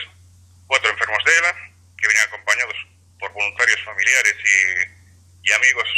cuatro enfermos de ELA, que vienen acompañados por voluntarios familiares y, y amigos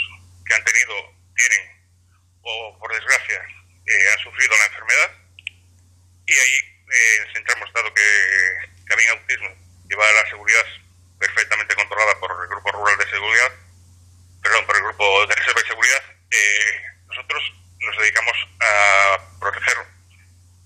que han tenido, tienen, o por desgracia, eh, han sufrido la enfermedad. Y ahí eh, centramos, dado que Camino Autismo lleva la seguridad perfectamente controlada por el Grupo Rural de Seguridad, perdón, por el Grupo de Reserva y Seguridad, eh, nosotros nos dedicamos a proteger,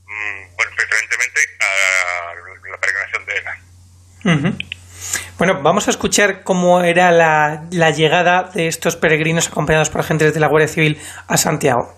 mm, bueno, preferentemente a la peregrinación de. Ujú. Bueno, vamos a escuchar cómo era la, la llegada de estos peregrinos acompañados por agentes de la Guardia Civil a Santiago.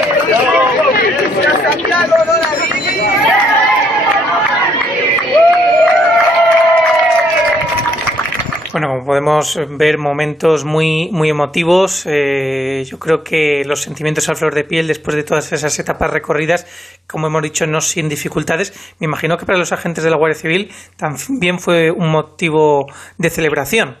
Bueno, como podemos ver, momentos muy, muy emotivos. Eh, yo creo que los sentimientos a flor de piel después de todas esas etapas recorridas, como hemos dicho, no sin dificultades. Me imagino que para los agentes de la Guardia Civil también fue un motivo de celebración.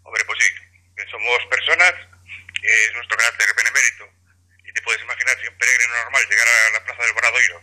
Hombre, pues sí, somos personas, es nuestro carácter benemérito. Y te puedes imaginar si un peregrino normal llegara a la plaza del Bradoiro,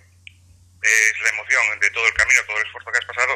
es la emoción de todo el camino, todo el esfuerzo que has pasado,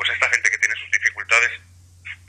pues esta gente que tiene sus dificultades,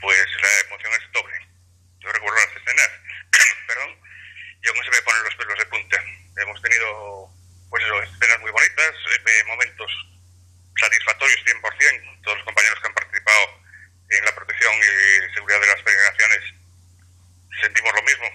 pues la emoción es doble. Yo recuerdo las escenas, perdón, y aún se me ponen los pelos de punta. Hemos tenido, pues eso, escenas muy bonitas, eh, momentos satisfactorios 100%, todos los compañeros que han participado en la protección y seguridad de las peregrinaciones sentimos lo mismo.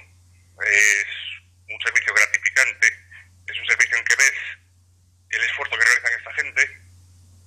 Es un servicio gratificante, es un servicio en que ves el esfuerzo que realizan esta gente,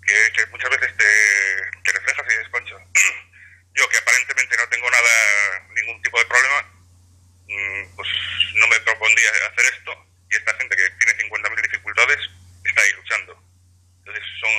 que, muchas veces te, reflejas y dices, concho, yo que aparentemente no tengo nada, ningún tipo de problema, mm, pues no me propondría hacer esto, y esta gente que tiene 50.000 dificultades está ahí luchando. Entonces son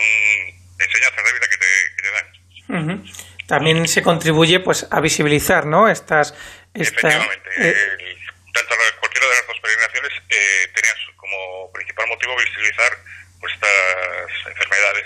enseñanzas de vida que te, que te dan. Ujú. También se contribuye pues a visibilizar, ¿no? Estas, esta, Efectivamente. eh, el- tanto cualquiera de las dos peregrinaciones eh, como principal motivo visibilizar pues, estas enfermedades.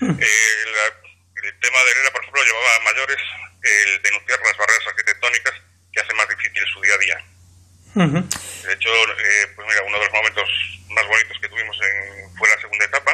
Eh, la- el tema de Herrera, por ejemplo, llevaba a mayores el denunciar las barreras arquitectónicas que hacen más difícil su día a día. De hecho, eh, pues mira, uno de los momentos más bonitos que tuvimos en- fue la segunda etapa,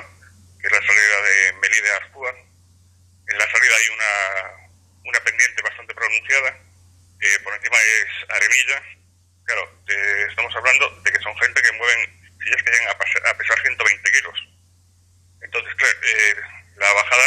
que es la salida de Melide a Arzúa. En la salida hay una, una pendiente bastante pronunciada, que por encima es arenilla. Claro, eh, estamos hablando de que son gente que mueven sillas que llegan a, pas- a pesar 120 kilos. Entonces, claro, eh, la bajada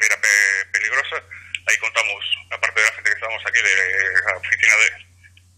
era pe- peligrosa. Ahí contamos, aparte de la gente que estábamos aquí de la oficina de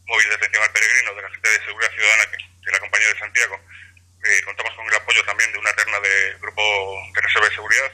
móvil de atención al peregrino, de la gente de seguridad ciudadana, que, de la compañía de Santiago, eh, contamos con el apoyo también de una terna del grupo de reserva de seguridad,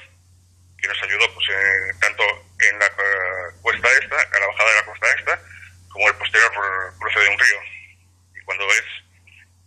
que nos ayudó pues eh, tanto en la eh, cuesta esta, a la bajada de la costa esta, como el posterior cruce de un río. Y cuando ves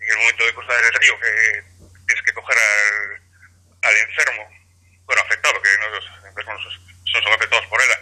en el momento de cruzar el río que tienes que coger al, al enfermo, bueno, afectado, que no, los enfermos no son afectados por ella,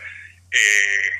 eh,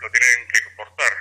lo tienen que cortar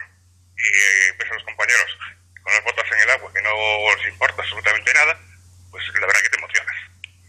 y eh, ves a los compañeros con las botas en el agua que no les importa absolutamente nada, pues la verdad que te emocionas.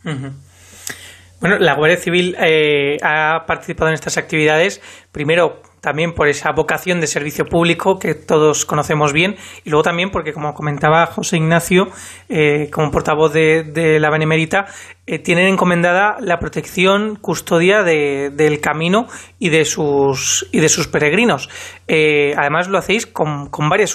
Ujú. La Guardia Civil eh, ha participado en estas actividades, primero también por esa vocación de servicio público que todos conocemos bien y luego también porque, como comentaba José Ignacio, eh, como portavoz de, la Benemérita, eh, tienen encomendada la protección, custodia del camino y de sus, y de sus peregrinos. además, lo hacéis con, con varias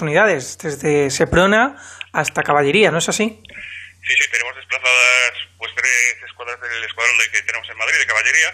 unidades, desde Seprona hasta Caballería, ¿no es así? Sí, sí, tenemos desplazadas pues tres escuadras del escuadrón que tenemos en Madrid de caballería.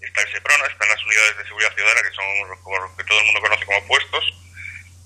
Está el SEPRONA, están las unidades de seguridad ciudadana que son como que todo el mundo conoce como puestos.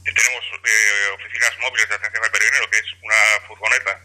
Y tenemos eh, oficinas móviles de atención al peregrino, que es una furgoneta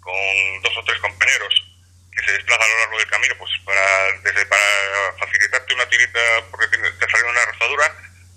con dos o tres compañeros que se desplaza a lo largo del camino, pues para facilitarte una tirita porque te salido una rozadura,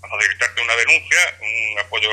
a facilitarte una denuncia, un apoyo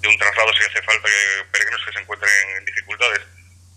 de un traslado si hace falta que peregrinos que se encuentren en dificultades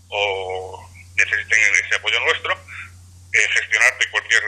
o necesiten ese apoyo nuestro, eh, gestionarte cualquier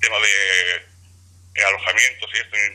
tema de, alojamientos y esto, de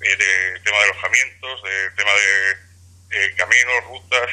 eh, de tema de alojamientos, de tema de caminos, rutas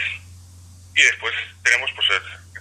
y después tenemos pues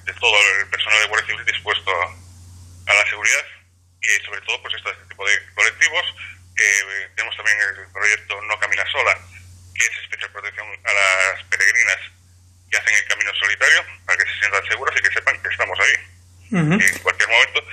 de todo el personal de Guardia Civil dispuesto a, la seguridad y sobre todo pues este tipo de colectivos. Eh, tenemos también el proyecto No Camina Sola, que es especial protección a las peregrinas que hacen el camino solitario, para que se sientan seguras y que sepan que estamos ahí. En cualquier momento.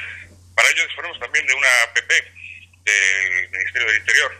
Para ello disponemos también de una app del Ministerio del Interior,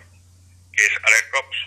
que es Alert Cops.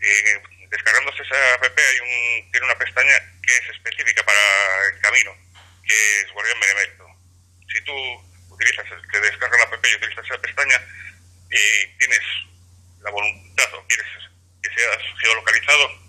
Eh, descargándose esa app hay un, tiene una pestaña que es específica para el camino, que es Guardián Benemérito. Si tú utilizas, te descargas la app y utilizas esa pestaña y tienes la voluntad o quieres que seas geolocalizado,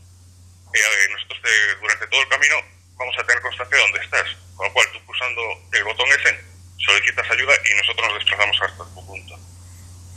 eh, nosotros durante todo el camino vamos a tener constancia de dónde estás. Con lo cual, tú pulsando el botón ese, solicitas ayuda y nosotros nos desplazamos hasta tu punto.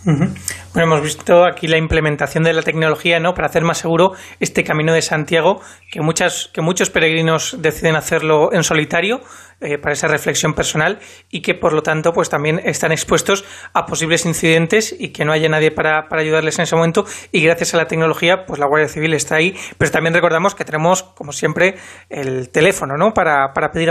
Bueno, hemos visto aquí la implementación de la tecnología ¿no? para hacer más seguro este camino de Santiago, que, muchas, que muchos peregrinos deciden hacerlo en solitario eh, para esa reflexión personal y que por lo tanto pues también están expuestos a posibles incidentes y que no haya nadie para, para ayudarles en ese momento y gracias a la tecnología pues la Guardia Civil está ahí, pero también recordamos que tenemos como siempre el teléfono ¿no? para, para pedir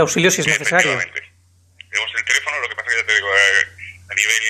auxilio si es necesario. Tenemos el teléfono, lo que pasa que ya te digo, eh, a nivel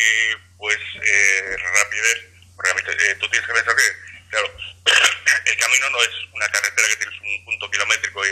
pues eh, rapidez, porque eh, tú tienes que pensar que, claro, el camino no es una carretera que tienes un punto kilométrico y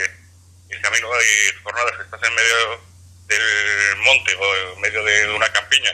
el camino hay jornadas que estás en medio del monte o en medio de una campiña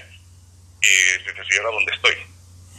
y dices, ¿y ahora dónde estoy?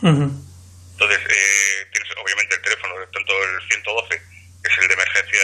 Entonces, eh, tienes obviamente el teléfono, tanto el 112, que es el de emergencias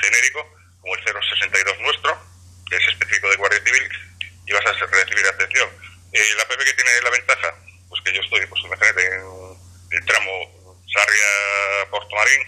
genérico, como el 062 nuestro, que es específico de Guardia Civil, y vas a recibir atención eh, la PP que tiene la ventaja, pues que yo estoy, pues imagínate, en el tramo Sarria-Porto Marín,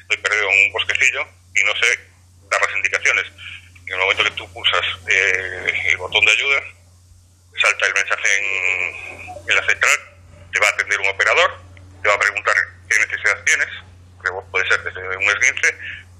estoy perdido en un bosquecillo y no sé dar las indicaciones. En el momento que tú pulsas eh, el botón de ayuda, salta el mensaje en, la central, te va a atender un operador, te va a preguntar qué necesidad tienes, que puede ser desde un esguince,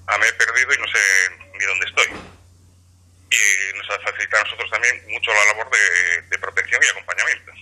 a me he perdido y no sé ni dónde estoy y nos facilita a nosotros también mucho la labor de, protección y acompañamiento.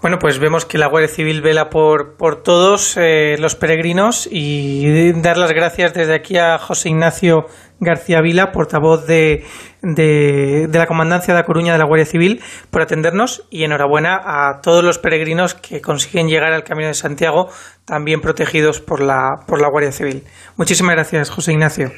Bueno, pues vemos que la Guardia Civil vela por, por todos eh, los peregrinos y dar las gracias desde aquí a José Ignacio García Vila, portavoz de, de, de, la Comandancia de la Coruña de la Guardia Civil, por atendernos y enhorabuena a todos los peregrinos que consiguen llegar al Camino de Santiago también protegidos por la, por la Guardia Civil. Muchísimas gracias, José Ignacio.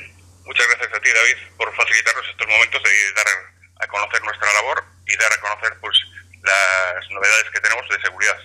Muchas gracias a ti, David, por facilitarnos estos momentos de dar a conocer nuestra labor y dar a conocer pues las novedades que tenemos de seguridad.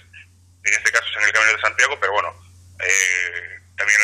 En este caso es en el Camino de Santiago, pero bueno, eh, también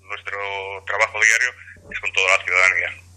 nuestro trabajo diario es con toda la ciudadanía.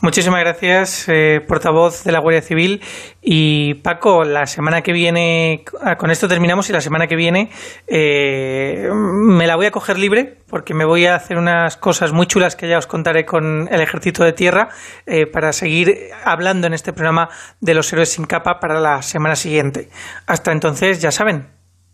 Muchísimas gracias, eh, portavoz de la Guardia Civil. Y Paco, la semana que viene, ah, con esto terminamos y la semana que viene eh, me la voy a coger libre porque me voy a hacer unas cosas muy chulas que ya os contaré con el Ejército de Tierra eh, para seguir hablando en este programa de los héroes sin capa para la semana siguiente. Hasta entonces, ya saben,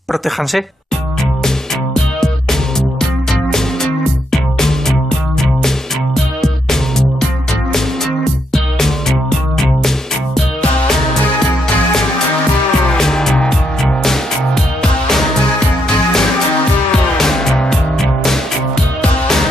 protéjanse.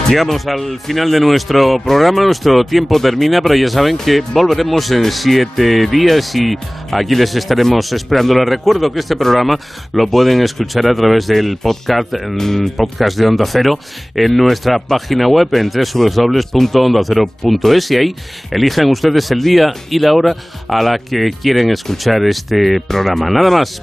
Llegamos al final de nuestro programa, nuestro tiempo termina, pero ya saben que volveremos en siete días y aquí les estaremos esperando. Les recuerdo que este programa lo pueden escuchar a través del podcast, en podcast de Onda Cero en nuestra página web en www.ondacero.es y ahí elijan ustedes el día y la hora a la que quieren escuchar este programa. Nada más,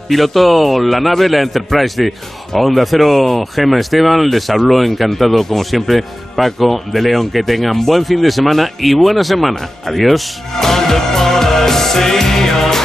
pilotó la nave, la Enterprise de Onda Cero Gema Esteban, les habló encantado como siempre Paco de León. Que tengan buen fin de semana y buena semana. Adiós.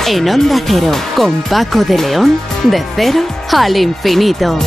En Onda Cero, con Paco de León, de cero al infinito.